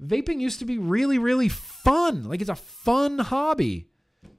vaping used to be really really fun. Like it's a fun hobby.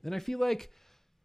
And I feel like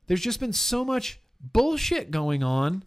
there's just been so much bullshit going on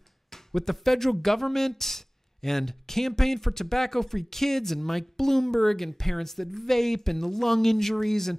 with the federal government and campaign for tobacco free kids and Mike Bloomberg and parents that vape and the lung injuries and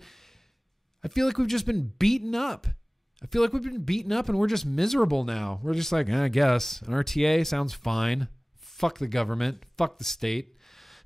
I feel like we've just been beaten up. I feel like we've been beaten up and we're just miserable now. We're just like, eh, I guess an RTA sounds fine. Fuck the government. Fuck the state.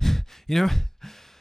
you know,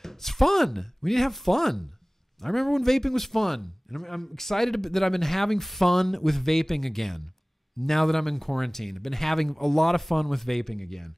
it's fun. We need to have fun. I remember when vaping was fun, and I'm, I'm excited that I've been having fun with vaping again. Now that I'm in quarantine, I've been having a lot of fun with vaping again.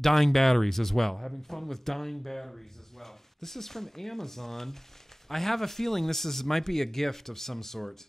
Dying batteries as well. Having fun with dying batteries as well. This is from Amazon. I have a feeling this is might be a gift of some sort.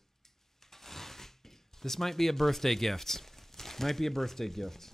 This might be a birthday gift. Might be a birthday gift.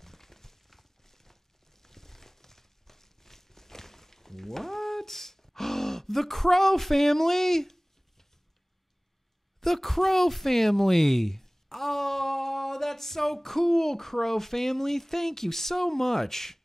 What? the Crow family. The Crow family. Oh, that's so cool, Crow family. Thank you so much.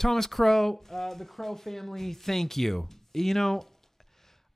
Thomas Crow, uh, the Crow family, thank you. You know,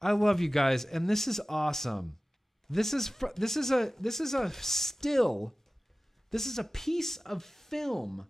I love you guys, and this is awesome. This is fr- this is a this is a still. This is a piece of film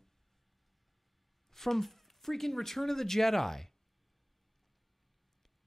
from freaking Return of the Jedi.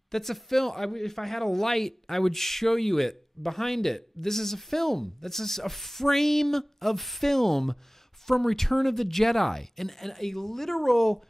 That's a film. If I had a light, I would show you it behind it. This is a film. That's a frame of film from Return of the Jedi, and, and a literal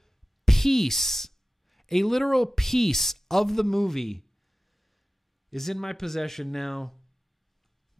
piece, a literal piece of the movie is in my possession now.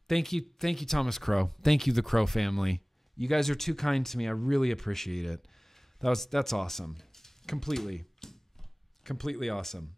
Thank you, thank you, Thomas Crow. Thank you, the Crow family. You guys are too kind to me. I really appreciate it. That was that's awesome. Completely. Completely awesome.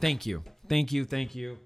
Thank you. Thank you. Thank you.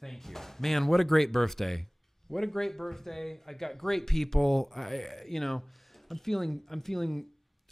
Thank you. Man, what a great birthday. What a great birthday. I got great people. I you know, I'm feeling I'm feeling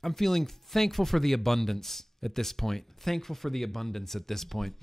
I'm feeling thankful for the abundance at this point. Thankful for the abundance at this point.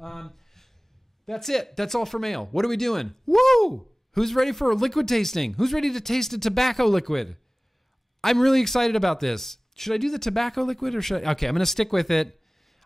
Um, that's it. That's all for mail. What are we doing? Woo! Who's ready for a liquid tasting? Who's ready to taste a tobacco liquid? I'm really excited about this. Should I do the tobacco liquid or should I? Okay, I'm going to stick with it.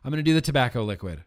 I'm going to do the tobacco liquid.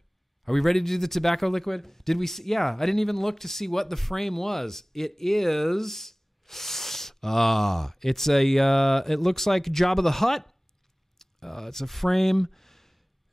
Are we ready to do the tobacco liquid? Did we see? Yeah, I didn't even look to see what the frame was. It is. Ah, it's a. Uh, it looks like Jabba the Hutt. Uh, it's a frame.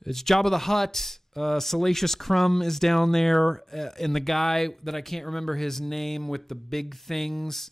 It's Jabba the Hutt. Uh, Salacious Crumb is down there, uh, and the guy that I can't remember his name with the big things,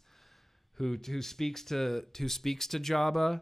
who who speaks to who speaks to Jabba,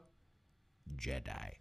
Jedi.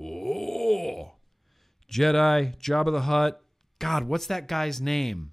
Oh, Jedi, Jabba the Hutt. God, what's that guy's name?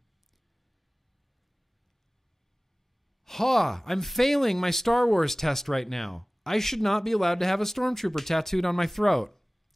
Ha! I'm failing my Star Wars test right now. I should not be allowed to have a stormtrooper tattooed on my throat.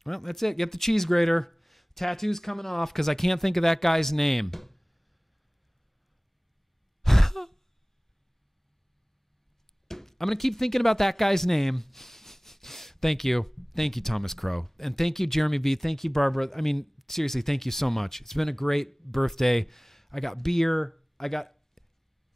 Well, that's it. Get the cheese grater. Tattoo's coming off because I can't think of that guy's name. I'm going to keep thinking about that guy's name. thank you. Thank you, Thomas Crow. And thank you, Jeremy B. Thank you, Barbara. I mean, seriously, thank you so much. It's been a great birthday. I got beer. I got.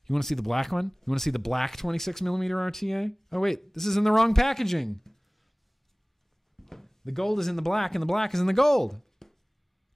You want to see the black one? You want to see the black 26 millimeter RTA? Oh, wait. This is in the wrong packaging. The gold is in the black, and the black is in the gold.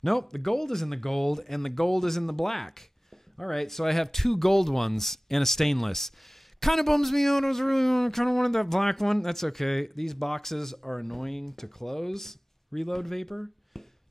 Nope, the gold is in the gold, and the gold is in the black. All right, so I have two gold ones and a stainless. Kind of bums me out. I was really kind of wanted that black one. That's okay. These boxes are annoying to close. Reload vapor,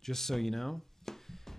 just so you know.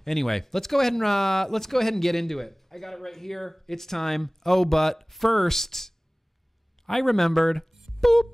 Anyway, let's go ahead and uh, let's go ahead and get into it. I got it right here. It's time. Oh, but first, I remembered. Boop.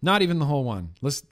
Not even the whole one. Let's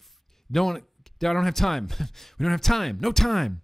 don't I don't have time. we don't have time. No time.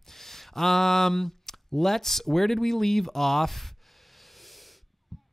Um, let's. Where did we leave off?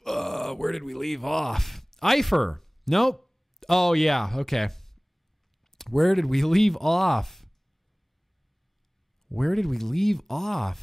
Uh, where did we leave off? Eifer. Nope. Oh, yeah. Okay. Where did we leave off? Where did we leave off?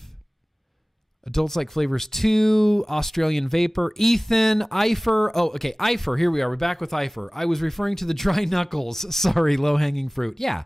Adults like flavors two, Australian vapor, Ethan, Eifer. Oh, okay, Eifer. Here we are. We're back with Eifer. I was referring to the dry knuckles. Sorry, low hanging fruit. Yeah.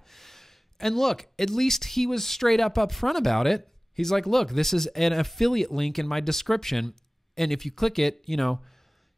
And look, at least he was straight up up front about it. He's like, look, this is an affiliate link in my description. And if you click it, you know,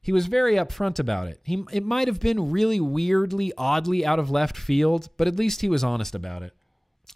he was very upfront about it. He, it might have been really weirdly, oddly out of left field, but at least he was honest about it.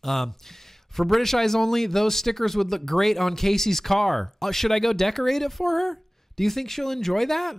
Um, for British eyes only, those stickers would look great on Casey's car. Uh, should I go decorate it for her? Do you think she'll enjoy that?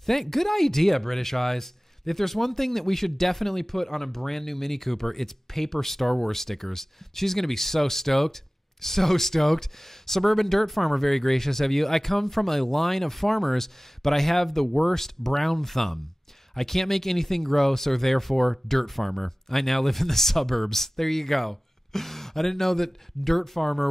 Thank good idea, British eyes. If there's one thing that we should definitely put on a brand new Mini Cooper, it's paper Star Wars stickers. She's going to be so stoked. So stoked. Suburban Dirt Farmer, very gracious of you. I come from a line of farmers, but I have the worst brown thumb. I can't make anything grow, so therefore, dirt farmer. I now live in the suburbs. There you go. I didn't know that dirt farmer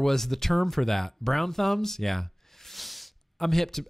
was the term for that. Brown thumbs? Yeah. I'm hip to.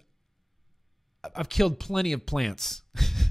I've killed plenty of plants.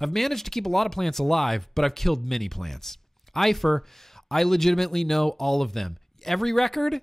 I've managed to keep a lot of plants alive, but I've killed many plants. Eifer, I legitimately know all of them. Every record?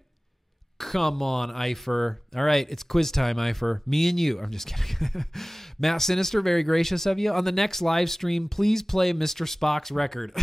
Come on, Eifer. All right, it's quiz time, Eifer. Me and you. I'm just kidding. Matt Sinister, very gracious of you. On the next live stream, please play Mr. Spock's record.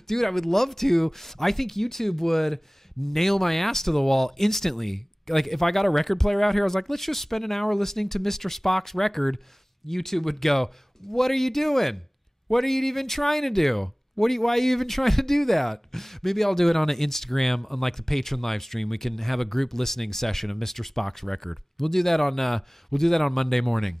Dude, I would love to. I think YouTube would nail my ass to the wall instantly. Like if I got a record player out here, I was like, let's just spend an hour listening to Mr. Spock's record. YouTube would go, What are you doing? What are you even trying to do? What do you, why are you even trying to do that? Maybe I'll do it on an Instagram, unlike the patron live stream. We can have a group listening session of Mr. Spock's record. We'll do that on uh, we'll do that on Monday morning.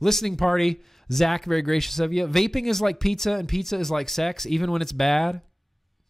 Listening party. Zach, very gracious of you. Vaping is like pizza, and pizza is like sex. Even when it's bad,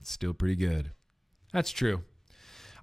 it's still pretty good. That's true.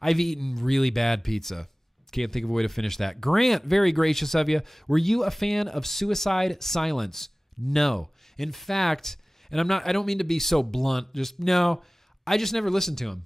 I've eaten really bad pizza. Can't think of a way to finish that. Grant, very gracious of you. Were you a fan of Suicide Silence? No. In fact, and I'm not I don't mean to be so blunt, just no, I just never listened to them.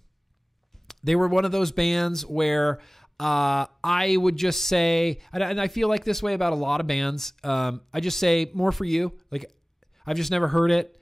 They were one of those bands where uh, I would just say, and I feel like this way about a lot of bands. Um, I just say more for you. Like I've just never heard it.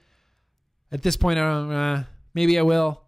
At this point, I don't. Uh, maybe I will.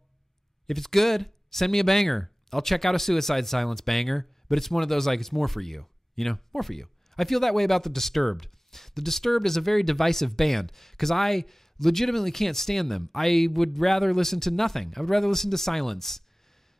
If it's good, send me a banger. I'll check out a Suicide Silence banger. But it's one of those like it's more for you. You know, more for you. I feel that way about the Disturbed. The Disturbed is a very divisive band because I legitimately can't stand them. I would rather listen to nothing. I would rather listen to silence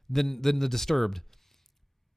than than the Disturbed.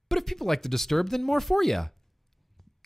But if people like the Disturbed, then more for you.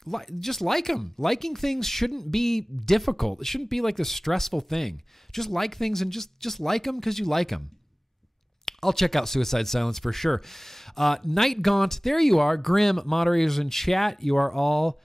Like, just like them. Liking things shouldn't be difficult. It shouldn't be like this stressful thing. Just like things and just just like them because you like them. I'll check out Suicide Silence for sure. Uh, Night Gaunt, there you are. Grimm moderators in chat. You are all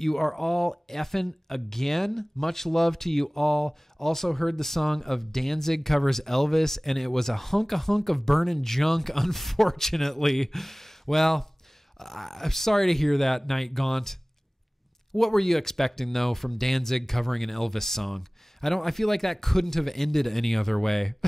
you are all effing again. Much love to you all. Also heard the song of Danzig covers Elvis, and it was a hunk a hunk of burning junk, unfortunately. Well, I'm sorry to hear that, Night Gaunt. What were you expecting though from Danzig covering an Elvis song? I don't I feel like that couldn't have ended any other way.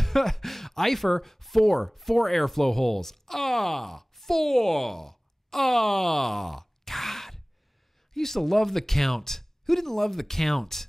Eifer, four, four airflow holes. Ah, four. Ah. God I used to love the count. Who didn't love the count?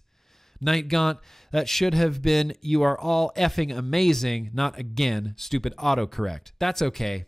Night Gaunt, that should have been you are all effing amazing, not again, stupid autocorrect. That's okay.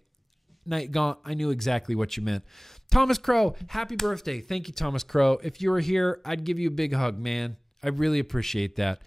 Night Gaunt, I knew exactly what you meant. Thomas Crow, happy birthday. Thank you, Thomas Crow. If you were here, I'd give you a big hug, man. I really appreciate that.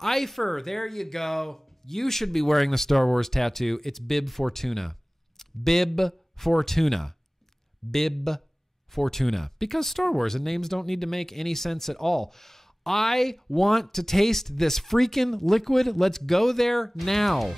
Eifer, there you go. You should be wearing the Star Wars tattoo. It's Bib Fortuna. Bib Fortuna. Bib Fortuna because Star Wars and names don't need to make any sense at all. I want to taste this freaking liquid. Let's go there now.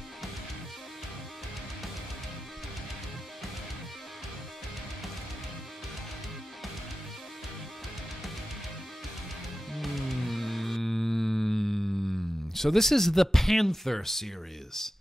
So this is the Panther series.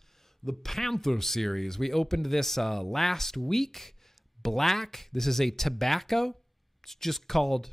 The Panther series. We opened this uh, last week black. This is a tobacco. It's just called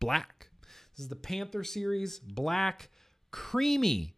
black. This is the Panther series, black, creamy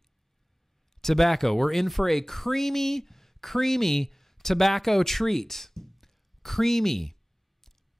tobacco. We're in for a creamy, creamy tobacco treat. Creamy,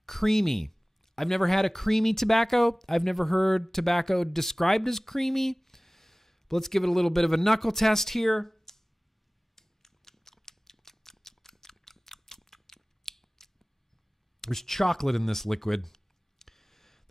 creamy. I've never had a creamy tobacco. I've never heard tobacco described as creamy. Let's give it a little bit of a knuckle test here. There's chocolate in this liquid.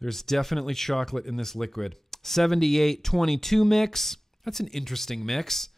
There's definitely chocolate in this liquid. 7822 mix. That's an interesting mix.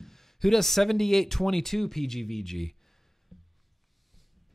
Who does 7822 PGVG?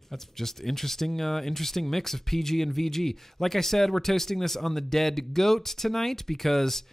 That's just interesting, uh, interesting mix of PG and VG. Like I said, we're toasting this on the dead goat tonight because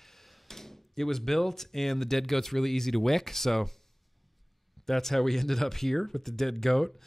it was built and the dead goat's really easy to wick. So that's how we ended up here with the dead goat.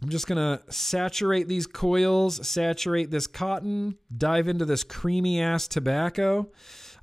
I'm just going to saturate these coils, saturate this cotton, dive into this creamy ass tobacco.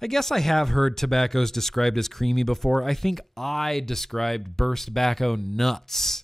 I guess I have heard tobaccos described as creamy before. I think I described burst tobacco nuts.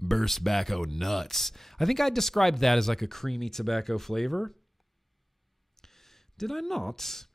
Burst tobacco nuts. I think I described that as like a creamy tobacco flavor. Did I not?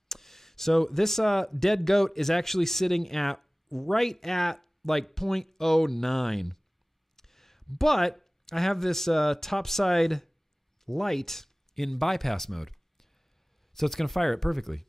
So this uh, dead goat is actually sitting at right at like 0.09. But I have this uh, topside light in bypass mode. So it's going to fire it perfectly.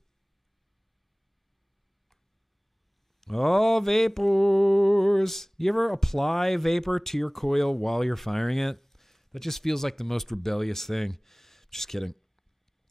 Oh, vapors. You ever apply vapor to your coil while you're firing it? That just feels like the most rebellious thing. Just kidding.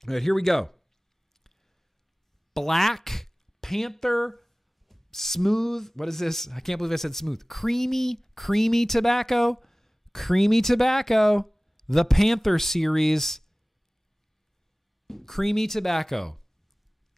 All right, here we go. Black Panther smooth. What is this? I can't believe I said smooth. Creamy, creamy tobacco creamy tobacco, the Panther series, creamy tobacco.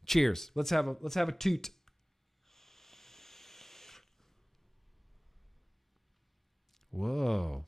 Cheers. Let's have a let's have a toot. Whoa.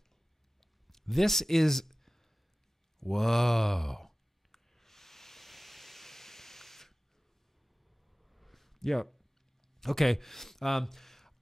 This is whoa. Yeah. Okay. Um,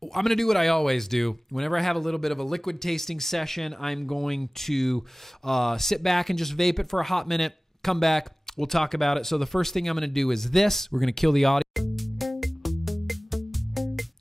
I'm going to do what I always do. Whenever I have a little bit of a liquid tasting session, I'm going to uh, sit back and just vape it for a hot minute, come back, we'll talk about it. So, the first thing I'm going to do is this we're going to kill the audio.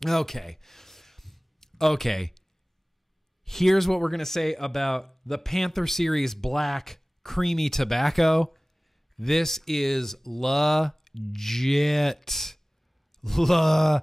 Okay. Okay. Here's what we're going to say about the Panther Series Black Creamy Tobacco. This is legit. Legit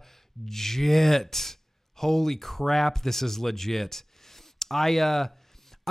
holy crap, this is legit. I uh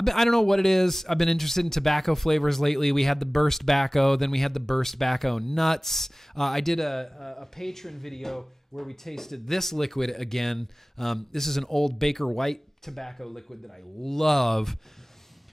been, I don't know what it is. I've been interested in tobacco flavors lately. We had the burst tobacco, then we had the burst tobacco nuts. Uh, I did a, a, a patron video where we tasted this liquid again. Um, this is an old Baker White tobacco liquid that I love.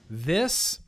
This,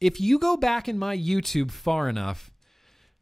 if you go back in my YouTube far enough,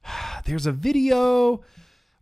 there's a video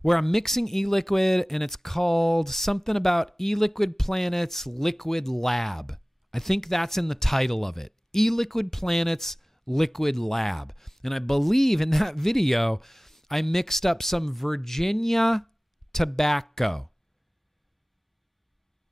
where I'm mixing e-liquid and it's called something about e-liquid planets liquid lab. I think that's in the title of it. E-liquid planets liquid lab. And I believe in that video I mixed up some Virginia tobacco.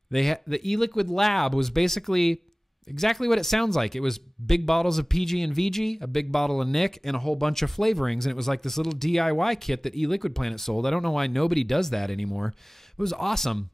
They ha- the e-liquid lab was basically exactly what it sounds like. It was big bottles of PG and VG, a big bottle of Nick, and a whole bunch of flavorings. And it was like this little DIY kit that eLiquid Planet sold. I don't know why nobody does that anymore. It was awesome.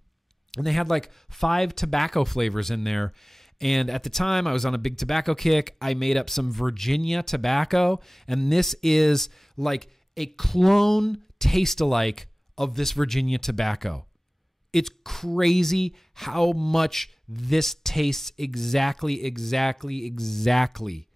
And they had like five tobacco flavors in there. And at the time, I was on a big tobacco kick. I made up some Virginia tobacco. And this is like a clone taste alike of this Virginia tobacco. It's crazy how much this tastes exactly, exactly, exactly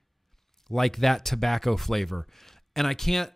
like that tobacco flavor. And I can't,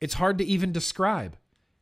it's hard to even describe.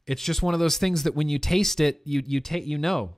It's just one of those things that when you taste it, you you take you know.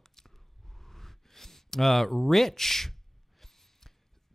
Uh, rich,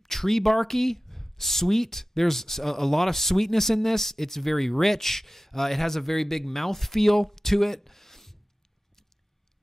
tree barky, sweet. There's a, lot of sweetness in this. It's very rich. Uh, it has a very big mouth feel to it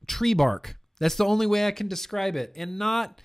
tree bark. That's the only way I can describe it. And not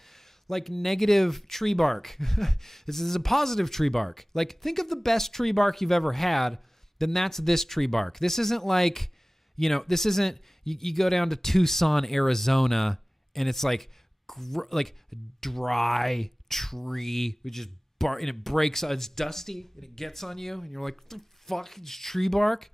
like negative tree bark. this is a positive tree bark. Like, think of the best tree bark you've ever had, then that's this tree bark. This isn't like, you know, this isn't, you, you go down to Tucson, Arizona, and it's like, gr- like dry tree, which is bark, and it breaks, uh, it's dusty, and it gets on you, and you're like, fuck, it's tree bark.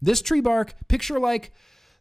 This tree bark, picture like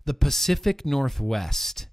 the Pacific Northwest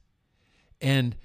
and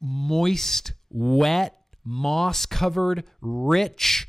moist, wet, moss covered, rich,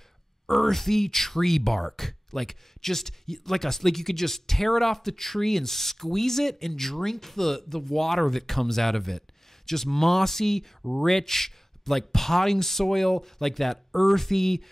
earthy tree bark. Like just like a like you could just tear it off the tree and squeeze it and drink the the water that comes out of it. Just mossy, rich, like potting soil, like that earthy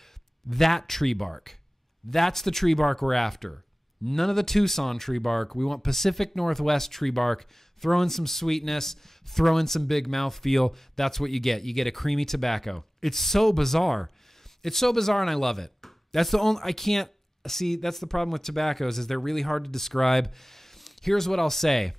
that tree bark. That's the tree bark we're after. None of the Tucson tree bark. We want Pacific Northwest tree bark. Throw in some sweetness, throw in some big mouth feel. That's what you get. You get a creamy tobacco. It's so bizarre. It's so bizarre and I love it. That's the only I can't see that's the problem with tobaccos is they're really hard to describe. Here's what I'll say.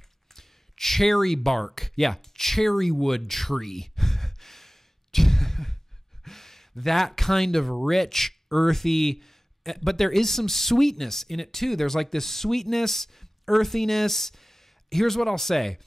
Cherry bark. Yeah, cherry wood tree. that kind of rich, earthy, Eh, but there is some sweetness in it too. There's like this sweetness, earthiness. Here's what I'll say.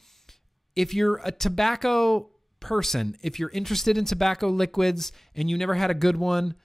If you're a tobacco person, if you're interested in tobacco liquids and you never had a good one,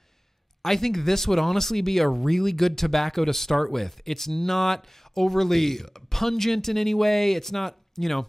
I think this would honestly be a really good tobacco to start with. It's not overly pungent in any way. It's not, you know,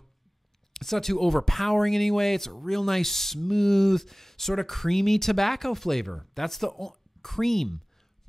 it's not too overpowering anyway. It's a real nice, smooth, sort of creamy tobacco flavor. That's the cream,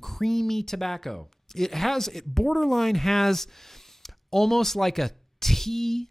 creamy tobacco. It has, it borderline has almost like a tea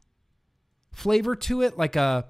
flavor to it, like a,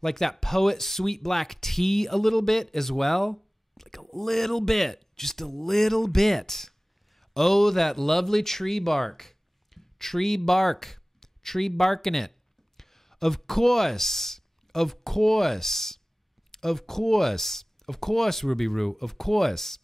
like that poet sweet black tea a little bit as well like a little bit, just a little bit. Oh, that lovely tree bark. Tree bark. Tree barking it. Of course. Of course. Of course. Of course, Ruby Roo. Of course.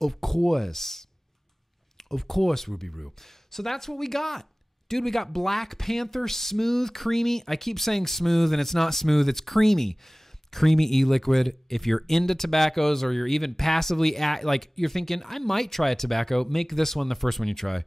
Of course. Of course, Ruby Roo. So that's what we got. Dude, we got Black Panther, smooth, creamy. I keep saying smooth, and it's not smooth, it's creamy creamy e-liquid if you're into tobaccos or you're even passively at like you're thinking i might try a tobacco make this one the first one you try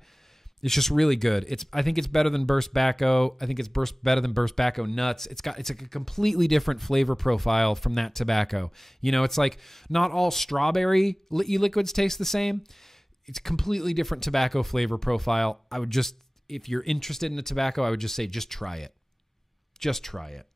it's just really good. It's i think it's better than burst bacco i think it's burst better than burst bacco nuts. It's got it's like a completely different flavor profile from that tobacco. You know it's like not all strawberry e-liquids taste the same. It's completely different tobacco flavor profile. I would just if you're interested in the tobacco i would just say just try it. Just try it.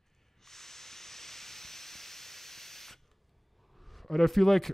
And I feel like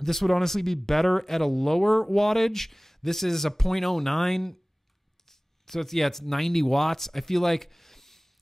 this would honestly be better at a lower wattage. This is a 0.09. So it's yeah, it's 90 watts. I feel like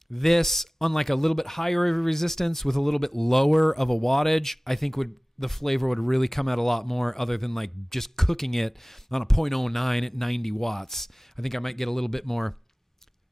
this on like a little bit higher of a resistance with a little bit lower of a wattage, I think would the flavor would really come out a lot more other than like just cooking it on a 0.09 at 90 watts. I think I might get a little bit more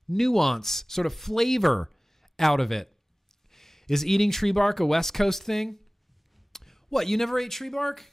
nuance, sort of flavor out of it. Is eating tree bark a West Coast thing? What? You never ate tree bark?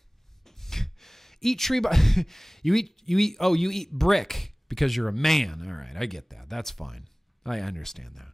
Eat tree bark. you eat. You eat. Oh, you eat brick because you're a man. All right, I get that. That's fine. I understand that.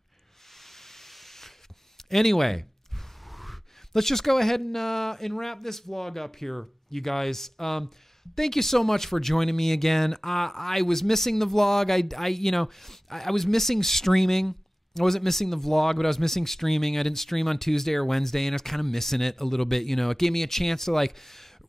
Anyway, let's just go ahead and uh, and wrap this vlog up here, you guys. Um, thank you so much for joining me again. Uh, I was missing the vlog. I, I you know, I, I was missing streaming. I wasn't missing the vlog, but I was missing streaming. I didn't stream on Tuesday or Wednesday, and I was kind of missing it a little bit. You know, it gave me a chance to like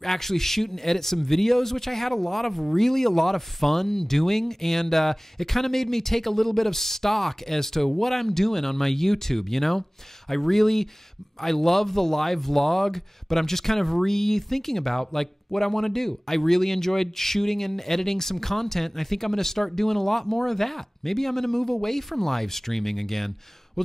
actually shoot and edit some videos, which I had a lot of really a lot of fun doing. And uh, it kind of made me take a little bit of stock as to what I'm doing on my YouTube. You know, I really, I love the live vlog, but I'm just kind of rethinking about like what I want to do. I really enjoyed shooting and editing some content, and I think I'm going to start doing a lot more of that. Maybe I'm going to move away from live streaming again we'll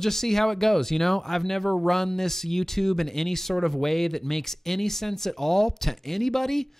just see how it goes. You know, I've never run this YouTube in any sort of way that makes any sense at all to anybody.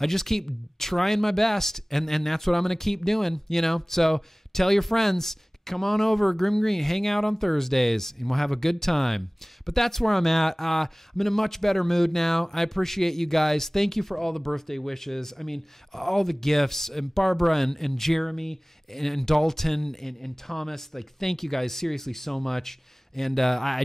I just keep trying my best, and, and that's what I'm going to keep doing, you know. So tell your friends, come on over Grimm Green, hang out on Thursdays, and we'll have a good time. But that's where I'm at. Uh, I'm in a much better mood now. I appreciate you guys. Thank you for all the birthday wishes. I mean, all the gifts, and Barbara and, and Jeremy and, and Dalton and, and Thomas. Like, thank you guys seriously so much. And uh, I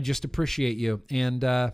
just appreciate you. And uh,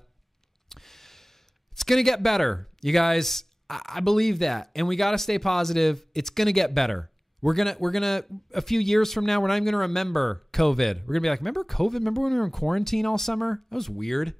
it's going to get better, you guys. I, I believe that. And we got to stay positive. It's going to get better. We're gonna we're gonna a few years from now we're not even gonna remember COVID. We're gonna be like, remember COVID? Remember when we were in quarantine all summer? That was weird.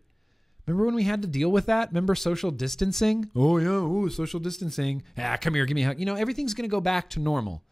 Remember when we had to deal with that? Remember social distancing? Oh yeah, oh social distancing. Ah, come here, give me a hug. You know, everything's gonna go back to normal.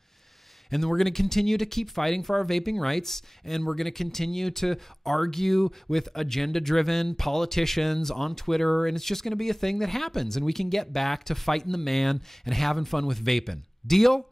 And then we're going to continue to keep fighting for our vaping rights. And we're going to continue to argue with agenda driven politicians on Twitter. And it's just going to be a thing that happens. And we can get back to fighting the man and having fun with vaping. Deal?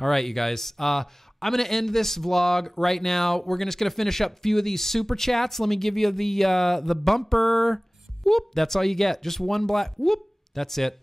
All right, you guys. Uh, I'm going to end this vlog right now. We're gonna, just going to finish up a few of these super chats. Let me give you the uh, the bumper. Whoop. That's all you get. Just one black. Whoop. That's it.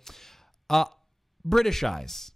Uh, British Eyes.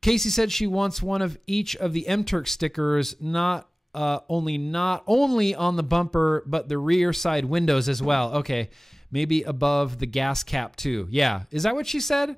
Casey said she wants one of each of the MTurk stickers, not uh, only not only on the bumper, but the rear side windows as well. Okay, maybe above the gas cap too. Yeah, is that what she said?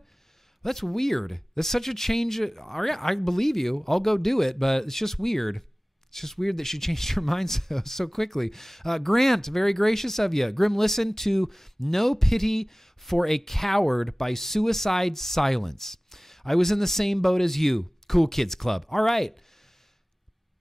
That's weird. That's such a change. All right, I believe you. I'll go do it, but it's just weird. It's just weird that she changed her mind so, so quickly. Uh, Grant, very gracious of you. Grimm, listen to No Pity for a Coward by Suicide Silence. I was in the same boat as you. Cool Kids Club. All right.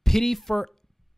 Pity for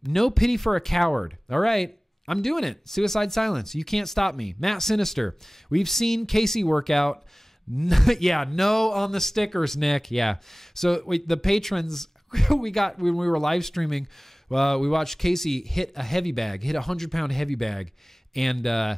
no pity for a coward. All right. I'm doing it. Suicide Silence. You can't stop me. Matt Sinister. We've seen Casey work out. yeah, no on the stickers, Nick. Yeah. So wait, the patrons we got when we were live streaming, uh, we watched Casey hit a heavy bag, hit a hundred pound heavy bag, and uh,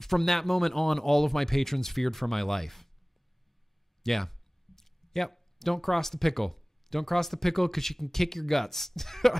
from that moment on, all of my patrons feared for my life. Yeah, Yep. Don't cross the pickle. Don't cross the pickle because she can kick your guts.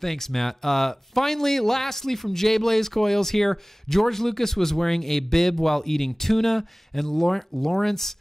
Thanks, Matt. Uh, finally, lastly, from J Blaze Coils here, George Lucas was wearing a bib while eating tuna, and Lawrence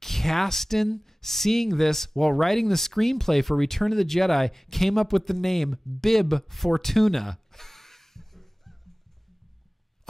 Kasdan, seeing this while writing the screenplay for Return of the Jedi, came up with the name Bib Fortuna.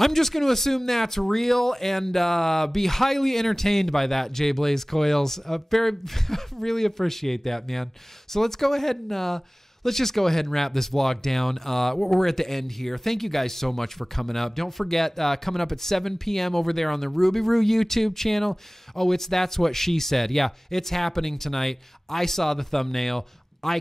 I'm just going to assume that's real and uh, be highly entertained by that, Jay Blaze Coils. Uh, very, really appreciate that, man. So let's go ahead and uh, let's just go ahead and wrap this vlog down. Uh, we're at the end here. Thank you guys so much for coming up. Don't forget, uh, coming up at 7 p.m. over there on the Ruby Roo YouTube channel. Oh, it's That's What She Said. Yeah, it's happening tonight. I saw the thumbnail. I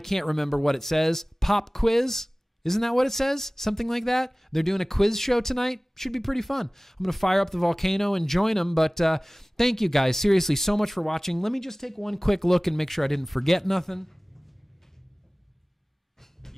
can't remember what it says. Pop quiz. Isn't that what it says? Something like that? They're doing a quiz show tonight. Should be pretty fun. I'm going to fire up the volcano and join them. But uh, thank you guys, seriously, so much for watching. Let me just take one quick look and make sure I didn't forget nothing.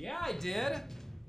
Yeah, I did.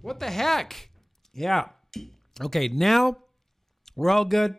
What the heck? Yeah. Okay, now we're all good.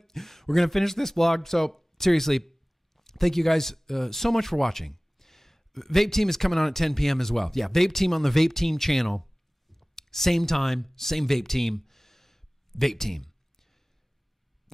We're going to finish this vlog. So, seriously, thank you guys uh, so much for watching. Vape Team is coming on at 10 p.m. as well. Yeah, Vape Team on the Vape Team channel same time, same vape team, vape team.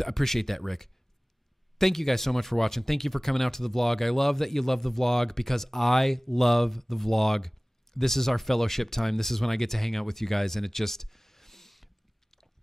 I appreciate that, Rick. Thank you guys so much for watching. Thank you for coming out to the vlog. I love that you love the vlog because I love the vlog. This is our fellowship time. This is when I get to hang out with you guys, and it just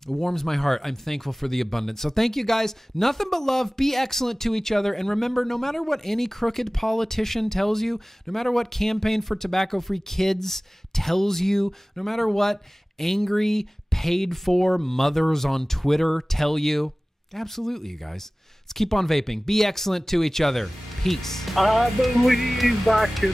warms my heart. I'm thankful for the abundance. So thank you guys. Nothing but love. Be excellent to each other. And remember, no matter what any crooked politician tells you, no matter what campaign for tobacco free kids tells you, no matter what angry, paid for mothers on Twitter tell you, absolutely, you guys. Let's keep on vaping. Be excellent to each other. Peace. I believe I can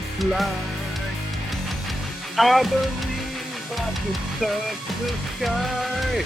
fly. I believe I can touch the sky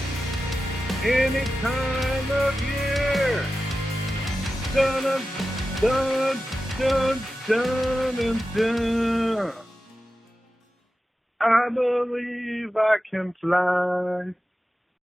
any time of year. Dun dun dun dun dun dun. I believe I can fly.